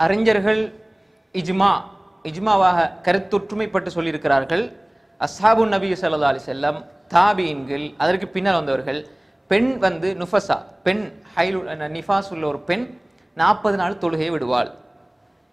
அறிஞர்கள் இஜ்மா இஜ்மாவாக கருத்தொற்றுமைப்பட்டு சொல்லியிருக்கிறார்கள் அஸ்ஹாபு நபி ஸல்லல்லாஹு அலைஹி செல்லம் தாபீன்கள் அதற்கு பின்னால் வந்தவர்கள் பெண் வந்து நுஃபசா பெண் ஹைலு நிஃபாஸ் உள்ள ஒரு பெண் நாற்பது நாள் தொழுகையை விடுவாள்.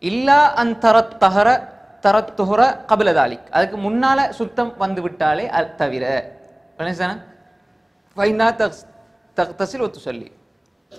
இல்லா அன் தரத் தஹர தரத்துஹர கபிலதாலிக் அதுக்கு முன்னால சுத்தம் வந்து விட்டாலே அது தவிர. வைனா தசில் ஒத்து சொல்லி.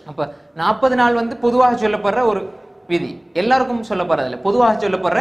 அப்போ நாற்பது நாள் வந்து பொதுவாக சொல்லப்படுற ஒரு விதி. எல்லாருக்கும் சொல்லப்படுறதில்ல. பொதுவாக சொல்லப்படுற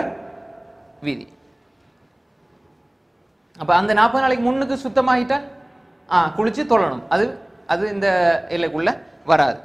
விதி. அப்போ அந்த நாற்பது நாளைக்கு முன்னுக்கு சுத்தமாகிட்டா ஆ குளிச்சு தொழணும். அது அது இந்த எல்லைக்குள்ள வராது.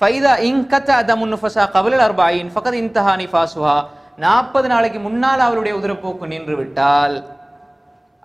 ஃபைதா இன்கத்த அதமுன் நுஃபஸா கபலல் அர்பாயின் ஃபகத் இன்தஹா நிஃபாசுஹா நாற்பது நாளைக்கு முன்னால் அவருடைய உதிரப்போக்கு நின்று விட்டால்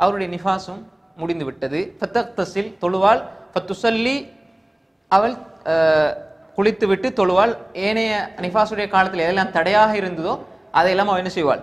அவருடைய நிஃபாசும் முடிந்து விட்டது ஃபத்தக்தஸில் தொழுவாள் ஃபத்துசல்லி அவள் குளித்து குளித்துவிட்டு தொழுவாள். ஏனைய நிஃபாசுடைய காலத்தில் எதெல்லாம் தடையாக இருந்ததோ அதையெல்லாம் அவள் என்ன செய்வாள்?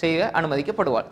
செய்ய அனுமதிக்கப்படுவாள்.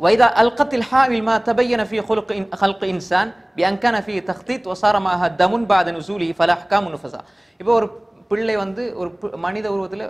وإذا ألقت الحائل ما تبين في خلق إن خلق إنسان بأن كان فيه تخطيط وصار معها دم بعد نزوله فلا أحكام نفسا இப்போ ஒரு பிள்ளை வந்து ஒரு பி- மனித உருவத்தில்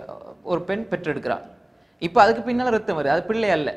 ஒரு பெண் பெற்றெடுக்கிறாள் இப்போ அதுக்கு பின்னால் ரத்தம் வருது அது பிள்ளை அல்ல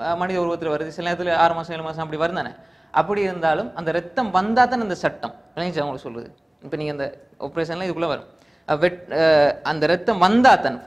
அஹ் மனித உருவத்தில் வருது சில நேரத்தில் ஆறு மாதம் ஏழு மாதம் அப்படி வருதானே அப்படி இருந்தாலும் அந்த ரத்தம் வந்தால் தான் அந்த சட்டம் விளைஞ்சு அவங்களுக்கு சொல்லுது இப்போ நீங்கள் அந்த ஆப்ரேஷன்லாம் இதுக்குள்ளே வரும் அஹ் வெட் அஹ் அந்த ரத்தம் வந்தால் தான்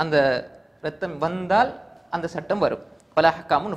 அந்த ரத்தம் வந்தால் அந்த சட்டம் வரும் பல ஹக்காமு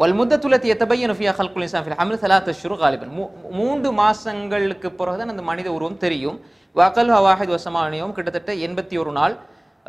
வல் முத்தத்துலத்தி எத்தபையன் ஃபியா ஹல்குல் இன்சான் ஃபில் ஹம்ரு சலாத் ஷுரு காலிபன். மூன்று மாதங்களுக்கு பிறகுதான் அந்த மனித உருவம் தெரியும். வகல் ஹவாஹித் வசமானியம் கிட்டத்தட்ட எண்பத்தி ஒரு நாள்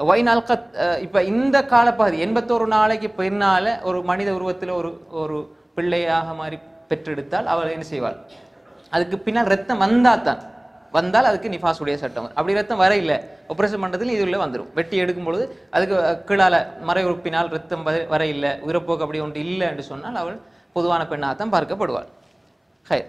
வைநாள் கத் இப்போ இந்த காலப்பகுதி எண்பத்தோரு நாளைக்கு பின்னால் ஒரு மனித உருவத்தில் ஒரு ஒரு பிள்ளையாக மாதிரி பெற்றெடுத்தால் அவள் என்ன செய்வாள்? அதுக்கு பின்னால் ரத்தம் வந்தாத்தான் வந்தால் அதுக்கு நிஃபாஸுடைய சட்டம். அப்படி ரத்தம் வர இல்லை. ஆப்ரேஷன் பண்ணுறதுல இது உள்ள வந்துடும் வெட்டி எடுக்கும்பொழுது அதுக்கு அஹ், மறை உறுப்பினால் ரத்தம் வர இல்லை. உயிரப்போக்கு அப்படி ஒன்று இல்லை என்று சொன்னால் அவள் பொதுவான பெண்ணாகத்தான் பார்க்கப்படுவாள். ஹை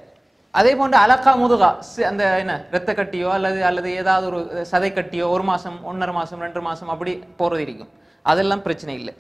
அதே போன்று அலக்கா முதுகா அந்த என்ன ரத்த கட்டியோ அல்லது அல்லது ஏதாவது ஒரு சதை கட்டியோ ஒரு மாதம் ஒன்றரை மாதம் ரெண்டு மாதம் அப்படி போகிறது இருக்கும். அதெல்லாம் பிரச்சனை இல்லை.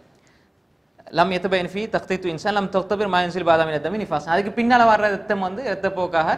லம் எத்தபைன் ஃபி தக்தைத்து இன்சான் லம் தொக்தபிர் மாயன்சில் பாதாமின் ரத்தமி நிஃபாஸ் அதுக்கு பின்னால் வர்ற ரத்தம் வந்து ரத்தப்போக்காக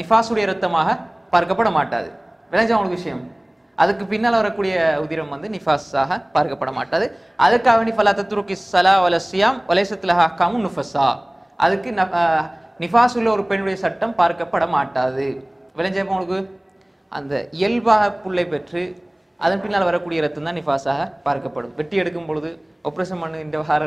நிஃபாஸுடைய ரத்தமாக பார்க்கப்பட மாட்டாது விளைஞ்சா உங்களுக்கு விஷயம்? அதுக்கு பின்னால் வரக்கூடிய உதிரம் வந்து நிஃபாஸாக பார்க்கப்பட மாட்டாது அதுக்காக நீ ஃபலா தத்ருக்கி சலா வலசியாம் வலைசத்தில் ஹக்காமும் நுஃபஸா. அதுக்கு ந- நிஃபாஸ் உள்ள ஒரு பெண்ணுடைய சட்டம் பார்க்கப்பட மாட்டாது விளைஞ்ச உங்களுக்கு? அந்த இயல்பாக புள்ளை பெற்று அதன் பின்னால் வரக்கூடிய ரத்தம் தான் நிஃபாஸாக பார்க்கப்படும். வெட்டி எடுக்கும் பொழுது ஆப்ரேஷன் பண்ணு இந்த வார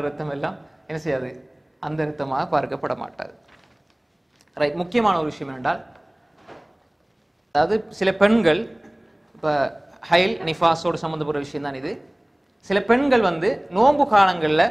ரத்தம் எல்லாம் என்ன செய்யாது? அந்த ரத்தமாக பார்க்கப்பட மாட்டாது ரைட் முக்கியமான ஒரு விஷயம் என்றால் அதாவது சில பெண்கள் இப்போ ஹைல் நிஃபாஸோடு சம்மந்தப்பட்ட விஷயம் தான் இது. சில பெண்கள் வந்து நோன்பு காலங்களில்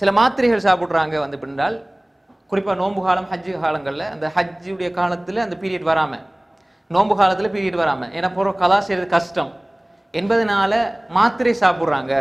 சில மாத்திரைகள் சாப்பிட்றாங்க வந்து பின்னால். குறிப்பாக நோன்பு காலம் ஹஜ்ஜு காலங்களில் அந்த ஹஜ்ஜுடைய காலத்தில் அந்த பீரியட் வராமல் நோன்பு காலத்தில் பீரியட் வராமல் ஏன்னா போகிற கலா செய்கிறது கஷ்டம். என்பதனால மாத்திரை சாப்பிட்றாங்க.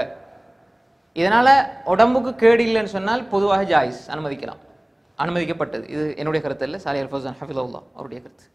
இதனால் உடம்புக்கு கேடு இல்லைன்னு சொன்னால் பொதுவாக ஜாயிஸ் அனுமதிக்கலாம். அனுமதிக்கப்பட்டது. இது என்னுடைய கருத்து இல்லை சாலி அல்ஃபோசான் ஹஃபிதுல்லா அவருடைய கருத்து.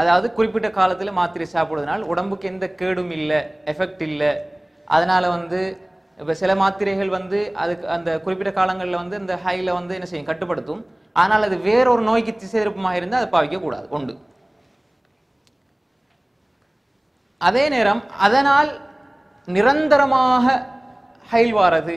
அதாவது குறிப்பிட்ட காலத்தில் மாத்திரை சாப்பிடுவதனால் உடம்புக்கு எந்த கேடும் இல்லை எஃபெக்ட் இல்லை. அதனால் வந்து இப்போ சில மாத்திரைகள் வந்து அதுக்கு அந்த குறிப்பிட்ட காலங்களில் வந்து இந்த ஹைல வந்து என்ன செய்யும் கட்டுப்படுத்தும். ஆனால் அது வேறொரு நோய்க்கு திசை திருப்பமாக இருந்தால் அதை பாவிக்கக்கூடாது. உண்டு அதே நேரம் அதனால் நிரந்தரமாக ஹைல் வாரது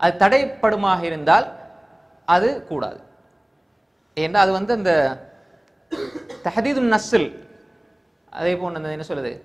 அது தடைப்படுமாக இருந்தால் அது கூடாது. ஏன்னா அது வந்து அந்த தஹதீது நஸ்ல் அதே போன்று அந்த என்ன சொல்லுது?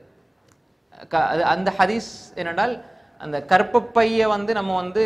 க- அது அந்த ஹதீஸ் என்னென்றால் அந்த கற்பப்பையை வந்து நம்ம வந்து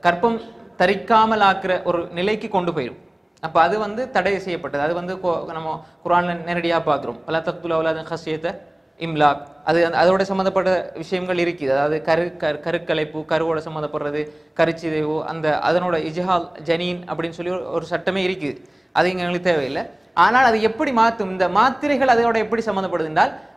கற்பம் தரிக்காமல் ஆக்கிற ஒரு நிலைக்கு கொண்டு போயிடும் அப்போ அது வந்து தடை செய்யப்பட்டது. அது வந்து நம்ம குரானில் நேரடியாக பார்க்குறோம். பல தத்துல் அவ்வளோ ஹசியத்தை இம்லாக். அது அதோட சம்மந்தப்பட்ட விஷயங்கள் இருக்குது. அதாவது கரு கரு கருக்கலைப்பு கருவோட சம்மந்தப்படுறது கருச்சிதைவு அந்த அதனோட இஜஹால் ஜனீன் அப்படின்னு சொல்லி ஒரு- ஒரு சட்டமே இருக்குது. அது எங்களுக்கு தேவையில்லை. ஆனால் அது எப்படி மாற்றும் இந்த மாத்திரைகள் அதோட எப்படி சம்மந்தப்படுது என்றால்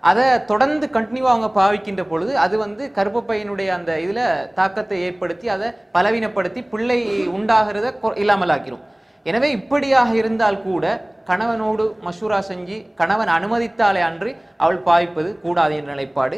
அதை தொடர்ந்து கண்டினியூவாக அவங்க பாவிக்கின்ற பொழுது அது வந்து கருப்பப்பையினுடைய அந்த இதில் தாக்கத்தை ஏற்படுத்தி அதை பலவீனப்படுத்தி பிள்ளை உண்டாகிறத கொ- இல்லாமலாக்கிரும். எனவே இப்படியாக இருந்தால் கூட கணவனோடு மசூரா செஞ்சு கணவன் அனுமதித்தாலே அன்று அவள் பாவிப்பது கூடாது என்ற நிலைப்பாடு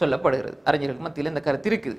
சொல்லப்படுகிறது. அறிஞர்கள் மத்தியில் இந்த கருத்து இருக்குது.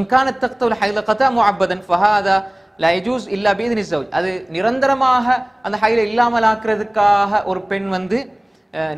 இங்கான தக்தவுல் ஹைல கதா முஹப்பதன் ஃபஹாதா லைஜூஸ் இல்லா பீதினி சவுஜ் அது நிரந்தரமாக அந்த ஹைல இல்லாமல் ஆக்குறதுக்காக ஒரு பெண் வந்து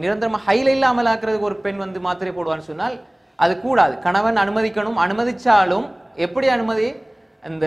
நிரந்தரமாக ஹைல இல்லாமல் ஆக்குறதுக்கு ஒரு பெண் வந்து மாத்திரை போடுவான்னு சொன்னால் அது கூடாது. கணவன் அனுமதிக்கணும். அனுமதிச்சாலும் எப்படி அனுமதி? அந்த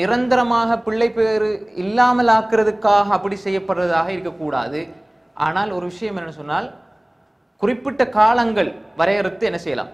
நிரந்தரமாக பிள்ளை பேர் இல்லாமல் ஆக்குறதுக்காக அப்படி செய்யப்படுறதாக இருக்கக்கூடாது. ஆனால் ஒரு விஷயம் என்னென்னு சொன்னால் குறிப்பிட்ட காலங்கள் வரையறுத்து என்ன செய்யலாம்?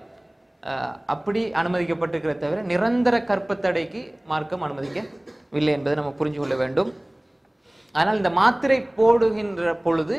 அப்படி அனுமதிக்கப்பட்டிருக்கிற தவிர நிரந்தர கற்பத்தடைக்கு மார்க்கம் அனுமதிக்கவில்லை என்பதை நம்ம புரிஞ்சு கொள்ள வேண்டும். ஆனால் இந்த மாத்திரை போடுகின்ற பொழுது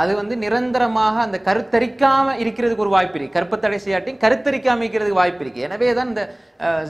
அது வந்து நிரந்தரமாக அந்த கருத்தரிக்காம இருக்கிறதுக்கு ஒரு வாய்ப்பு இருக்கு. கற்பத்தடை செய்யாட்டியும் கருத்தரிக்காம இருக்கிறதுக்கு வாய்ப்பு இருக்கு. எனவே தான் இந்த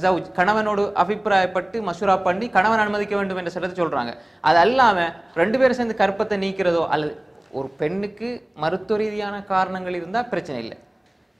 ஜவுஜ் கணவனோடு அபிப்பிராயப்பட்டு மசூரா பண்ணி கணவன் அனுமதிக்க வேண்டும் என்ற சட்டத்தை சொல்றாங்க. அது அல்லாம ரெண்டு பேரும் சேர்ந்து கற்பத்தை நீக்கிறதோ அல்லது ஒரு பெண்ணுக்கு மருத்துவ ரீதியான காரணங்கள் இருந்தால் பிரச்சனை இல்லை.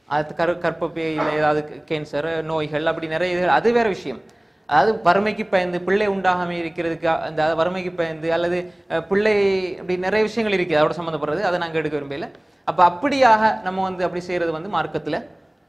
அது கரு கற்பப்பையில் ஏதாவது கேன்சர் நோய்கள் அப்படி நிறைய இது அது வேற விஷயம். அதாவது வறுமைக்கு பயந்து பிள்ளை உண்டாகாம இருக்கிறதுக்கு அந்த வறுமைக்கு பயந்து அல்லது பிள்ளை அப்படி நிறைய விஷயங்கள் இருக்குது அதோட சம்மந்தப்படுறது அதை நாங்கள் எடுக்க விரும்பல. அப்போ அப்படியாக நம்ம வந்து அப்படி செய்கிறது வந்து மார்க்கத்தில்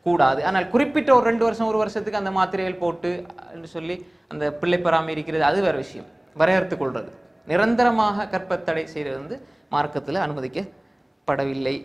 கூடாது. ஆனால் குறிப்பிட்ட ஒரு ரெண்டு வருஷம் ஒரு வருஷத்துக்கு அந்த மாத்திரைகள் போட்டு அப்படின்னு சொல்லி அந்த பிள்ளை பெறாமல் இருக்கிறது அது வேற விஷயம். வரையறுத்து கொள்வது நிரந்தரமாக கற்பத்தடை செய்கிறது வந்து மார்க்கத்தில் அனுமதிக்கப்படவில்லை.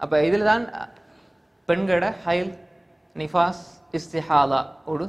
அப்போ இதில் தான் பெண்களோட ஹைல் நிஃபாஸ் இஸ்திஹாலா ஒரு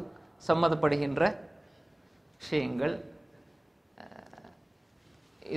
சம்மதப்படுகின்ற விஷயங்கள்.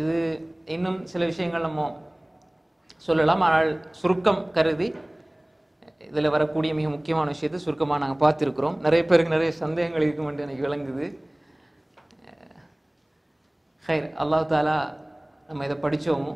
இது இன்னும் சில விஷயங்கள் நம்ம சொல்லலாம். ஆனால் சுருக்கம் கருதி இதில் வரக்கூடிய மிக முக்கியமான விஷயத்தை சுருக்கமாக நாங்கள் பார்த்துருக்குறோம். நிறைய பேருக்கு நிறைய சந்தேகங்கள் இருக்கும் என்று எனக்கு விளங்குது. ஹைர் அல்லா தாலா நம்ம இதை படித்தோமோ.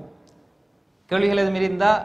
கேள்விகள் எதுவும் இருந்தால்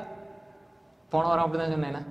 போன வாரம் அப்படி தான் சொன்னேன்.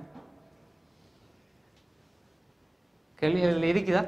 கேள்விகள் இருக்குதா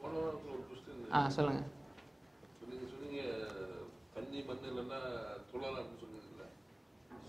போன வாரத்தில் ஒரு கொஸ்டின் ஆ சொல்லுங்க. நீங்க சொன்னீங்க. தண்ணி மண் இல்லைன்னா தொழலாம்னு சொன்னீங்கல்ல.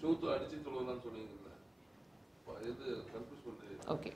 சூத்து அடிச்சு தொழலாம்னு சொன்னீங்கல்ல. அப்ப இது கன்ஃபியூஸ் பண்ணுறீங்க ஓகே.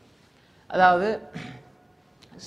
அதாவது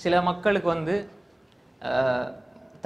சில மக்களுக்கு வந்து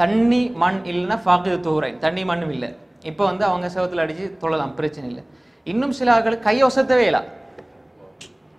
தண்ணி மண் இல்லைன்னா ஃபாக்கிது தூரைன் தண்ணி மண்ணும் இல்லை. இப்போ வந்து அவங்க செவத்தில் அடித்து தொழலாம் பிரச்சனை இல்லை. இன்னும் சில ஆட்களுக்கு கை ஒசத்தவே இல்லை.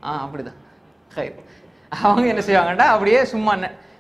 ஆ அப்படிதான். ஹை. அவங்க என்ன செய்வாங்கன்னா அப்படியே சும்மா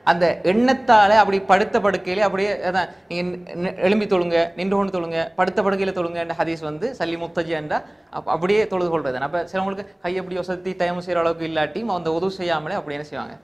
அந்த எண்ணத்தால அப்படி படுத்த படுக்கையிலே அப்படியே அதான் நீங்க நி- நி- எழும்பி தொழுங்க நின்று கொண்டு தொழுங்க படுத்த படுக்கையில தொழுங்கன்ற ஹதீஸ் வந்து சல்லி முத்தஜின்றா அப்ப அப்படியே தொழுது கொள்றது. அப்ப சிலவங்களுக்கு கை எப்படி ஒசத்தி தயமு செய்யற அளவுக்கு இல்லாட்டியும் அந்த உதவு செய்யாமலே அப்படி என்ன செய்வாங்க?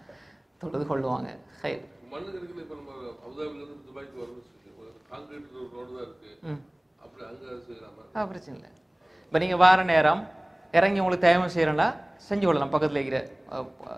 தொழுது கொள்ளுவாங்க. ஹை பிரச்சனை இல்லை. இப்போ நீங்கள் வார நேரம் இறங்கி உங்களுக்கு தயமம் செய்கிறேன்னா செஞ்சு கொள்ளலாம். பக்கத்தில் இருக்கிற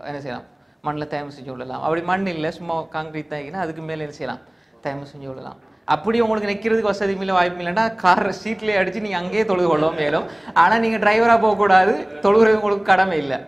என்ன செய்யலாம்? மண்ணில் தயவு செஞ்சு விடலாம். அப்படி மண் இல்லை சும்மா காங்கிரீட் தான் அதுக்கு மேலே என்ன செய்யலாம்? தயவு செஞ்சு விடலாம். அப்படி உங்களுக்கு நிற்கிறதுக்கு வசதி இல்லை வாய்ப்பு இல்லைன்னா கார் சீட்லேயே அடித்து நீங்கள் அங்கேயே தொழுது கொள்ளவும் மேலும். ஆனால் நீங்கள் டிரைவராக போகக்கூடாது. தொழுகிறது உங்களுக்கு கடமை இல்லை.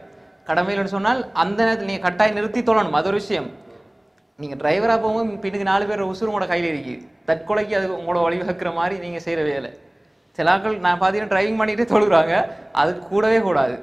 கடமை இல்லைன்னு சொன்னால் அந்த நேரத்தில் நீங்கள் கட்டாயம் நிறுத்தி தொழணும். அது ஒரு விஷயம். நீங்கள் டிரைவராக போகும்போது பின்னுக்கு நாலு பேர் உசுறு உங்களோட கையில் இருக்குது தற்கொலைக்கு அது உங்களோட வழிவகுக்கிற மாதிரி நீங்கள் செய்கிற வேலை. சிலாக்கள் நான் பார்த்தீங்கன்னா டிரைவிங் பண்ணிகிட்டே தொழுகிறாங்க. அது கூடவே கூடாது.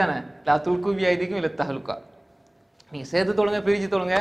தானே லா துல்குவி இல்லை தகலுக்கா நீங்கள் சேர்த்து தொழுங்க பிரித்து தொழுங்க.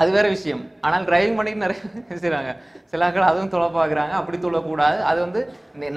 அது வேற விஷயம். ஆனால் டிரைவிங் பண்ணிட்டு நிறைய செய்கிறாங்க சில ஆட்கள் அதுவும் தொலை பார்க்குறாங்க. அப்படி தொழக்கூடாது. அது வந்து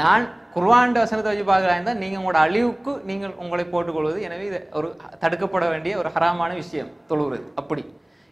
நான் குர்வாண்ட வசனத்தை வச்சு பார்க்குறாங்க தான் நீங்கள் உங்களோட அழிவுக்கு நீங்கள் உங்களை போட்டுக்கொள்வது. எனவே இது ஒரு தடுக்கப்பட வேண்டிய ஒரு ஹராமான விஷயம். தொழுவுறது. அப்படி.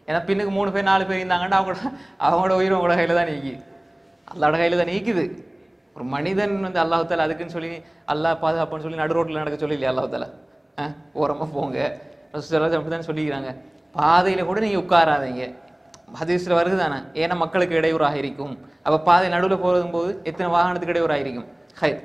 ஏன்னா பின்னுக்கு மூணு பேர் நாலு பேர் இருந்தாங்கன்னா அவங்களோட அவங்களோட உயிர் உங்களோட கையில் தான் நீக்கி. அல்லாட கையில் தான் நீக்குது. ஒரு மனிதன் வந்து அல்லாஹால அதுக்குன்னு சொல்லி அல்லாஹ் பாதுகாப்புன்னு சொல்லி நடு ரோட்டில் நடக்க சொல்லி இல்லையா அல்லாஹால ஓரமாக போங்க. அப்படி தான் சொல்லிக்கிறாங்க. பாதையில் கூட நீங்கள் உட்காராதீங்க. ஹதீஸில் வருது தானே ஏன்னா மக்களுக்கு இடையூறாக இருக்கும். அப்போ பாதை நடுவில் போகும் போது எத்தனை வாகனத்துக்கு இடையூறாக இருக்கும்? ஹைர்.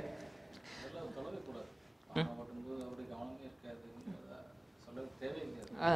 ஆ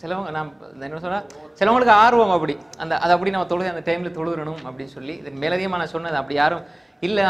சிலவங்க நான் என்ன சொன்னால் சிலவங்களுக்கு ஆர்வம் அப்படி. அந்த அது அப்படி நம்ம தொழுது அந்த டைமில் தொழுகிறணும் அப்படின்னு சொல்லி இது மேலதிகமாக நான் சொன்னது அப்படி யாரும் இல்லை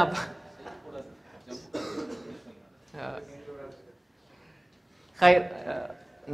ஹை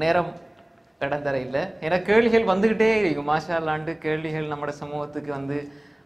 நேரம் கடந்தர ஏன்னா கேள்விகள் வந்துக்கிட்டே இருக்கும். மாஷா அல்லாண்டு கேள்விகள் நம்மட சமூகத்துக்கு வந்து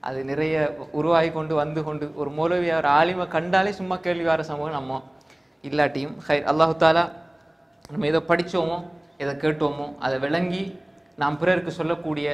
அது நிறைய உருவாகி கொண்டு வந்து கொண்டு ஒரு மூலவியாக ஒரு ஆலிமை கண்டாலே சும்மா கேள்வி வர சமூகம் நம்ம. இல்லாட்டியும் ஹை அல்லாஹு தாலா நம்ம எதை படித்தோமோ எதை கேட்டோமோ அதை விளங்கி நாம் பிறருக்கு சொல்லக்கூடிய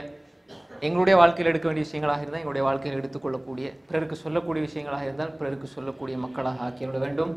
எங்களுடைய வாழ்க்கையில் எடுக்க வேண்டிய விஷயங்களாக இருந்தால் எங்களுடைய வாழ்க்கையில் எடுத்துக்கொள்ளக்கூடிய பிறருக்கு சொல்லக்கூடிய விஷயங்களாக இருந்தால் பிறருக்கு சொல்லக்கூடிய மக்களாக ஆக்கிவிட வேண்டும்.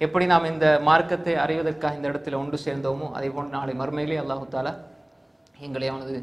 எப்படி நாம் இந்த மார்க்கத்தை அறிவதற்காக இந்த இடத்துல ஒன்று சேர்ந்தோமோ அதே போன்று நாளை மறுமையிலே அல்லாஹு தாலா எங்களை அவனது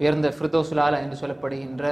உயர்ந்த ஃபிர்தோசுலாலா என்று சொல்லப்படுகின்ற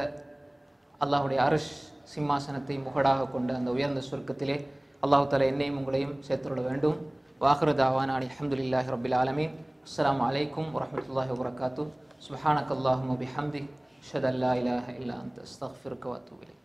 அல்லாஹுடைய அரஷ் சிம்மாசனத்தை முகடாக கொண்ட அந்த உயர்ந்த சொர்க்கத்திலே அல்லாஹு தாலா என்னையும் உங்களையும் சேர்த்துவிட வேண்டும். வாஹரு தாவான் அலி அஹமதுல்லாஹி ரபில் ஆலமீன். அஸ்லாம் அலைக்கும் வரஹ்மத்துல்லாஹி வபரகாத்து சுப்ஹானக் அல்லாஹும்ம பிஹம்தி அஷ்ஹது அல்லா இலாஹ இல்லா அந்த